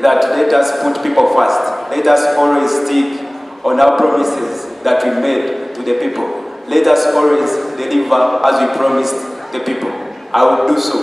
That let us put people first. Let us always stick on our promises that we made to the people. Let us always deliver as we promised the people. I will do so.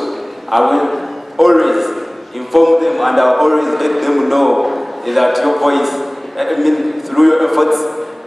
I will always inform them and I will always let them know that your voice, I mean, through your efforts,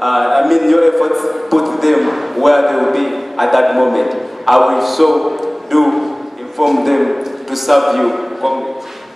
uh, I mean, your efforts put them where they will be at that moment. I will so do inform them to serve you.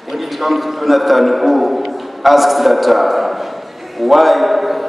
When it comes to Jonathan, who asked that uh, why,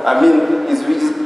I mean, is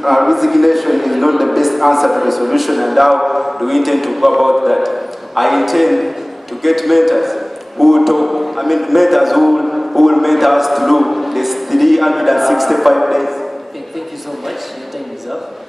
uh, resignation is not the best answer to the solution, and how do we intend to go about that? I intend to get mentors who will talk, I mean, mentors who, will- who will mentor us through this 365 days. Thank, thank you so much. Your time is up.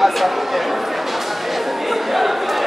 Awesome.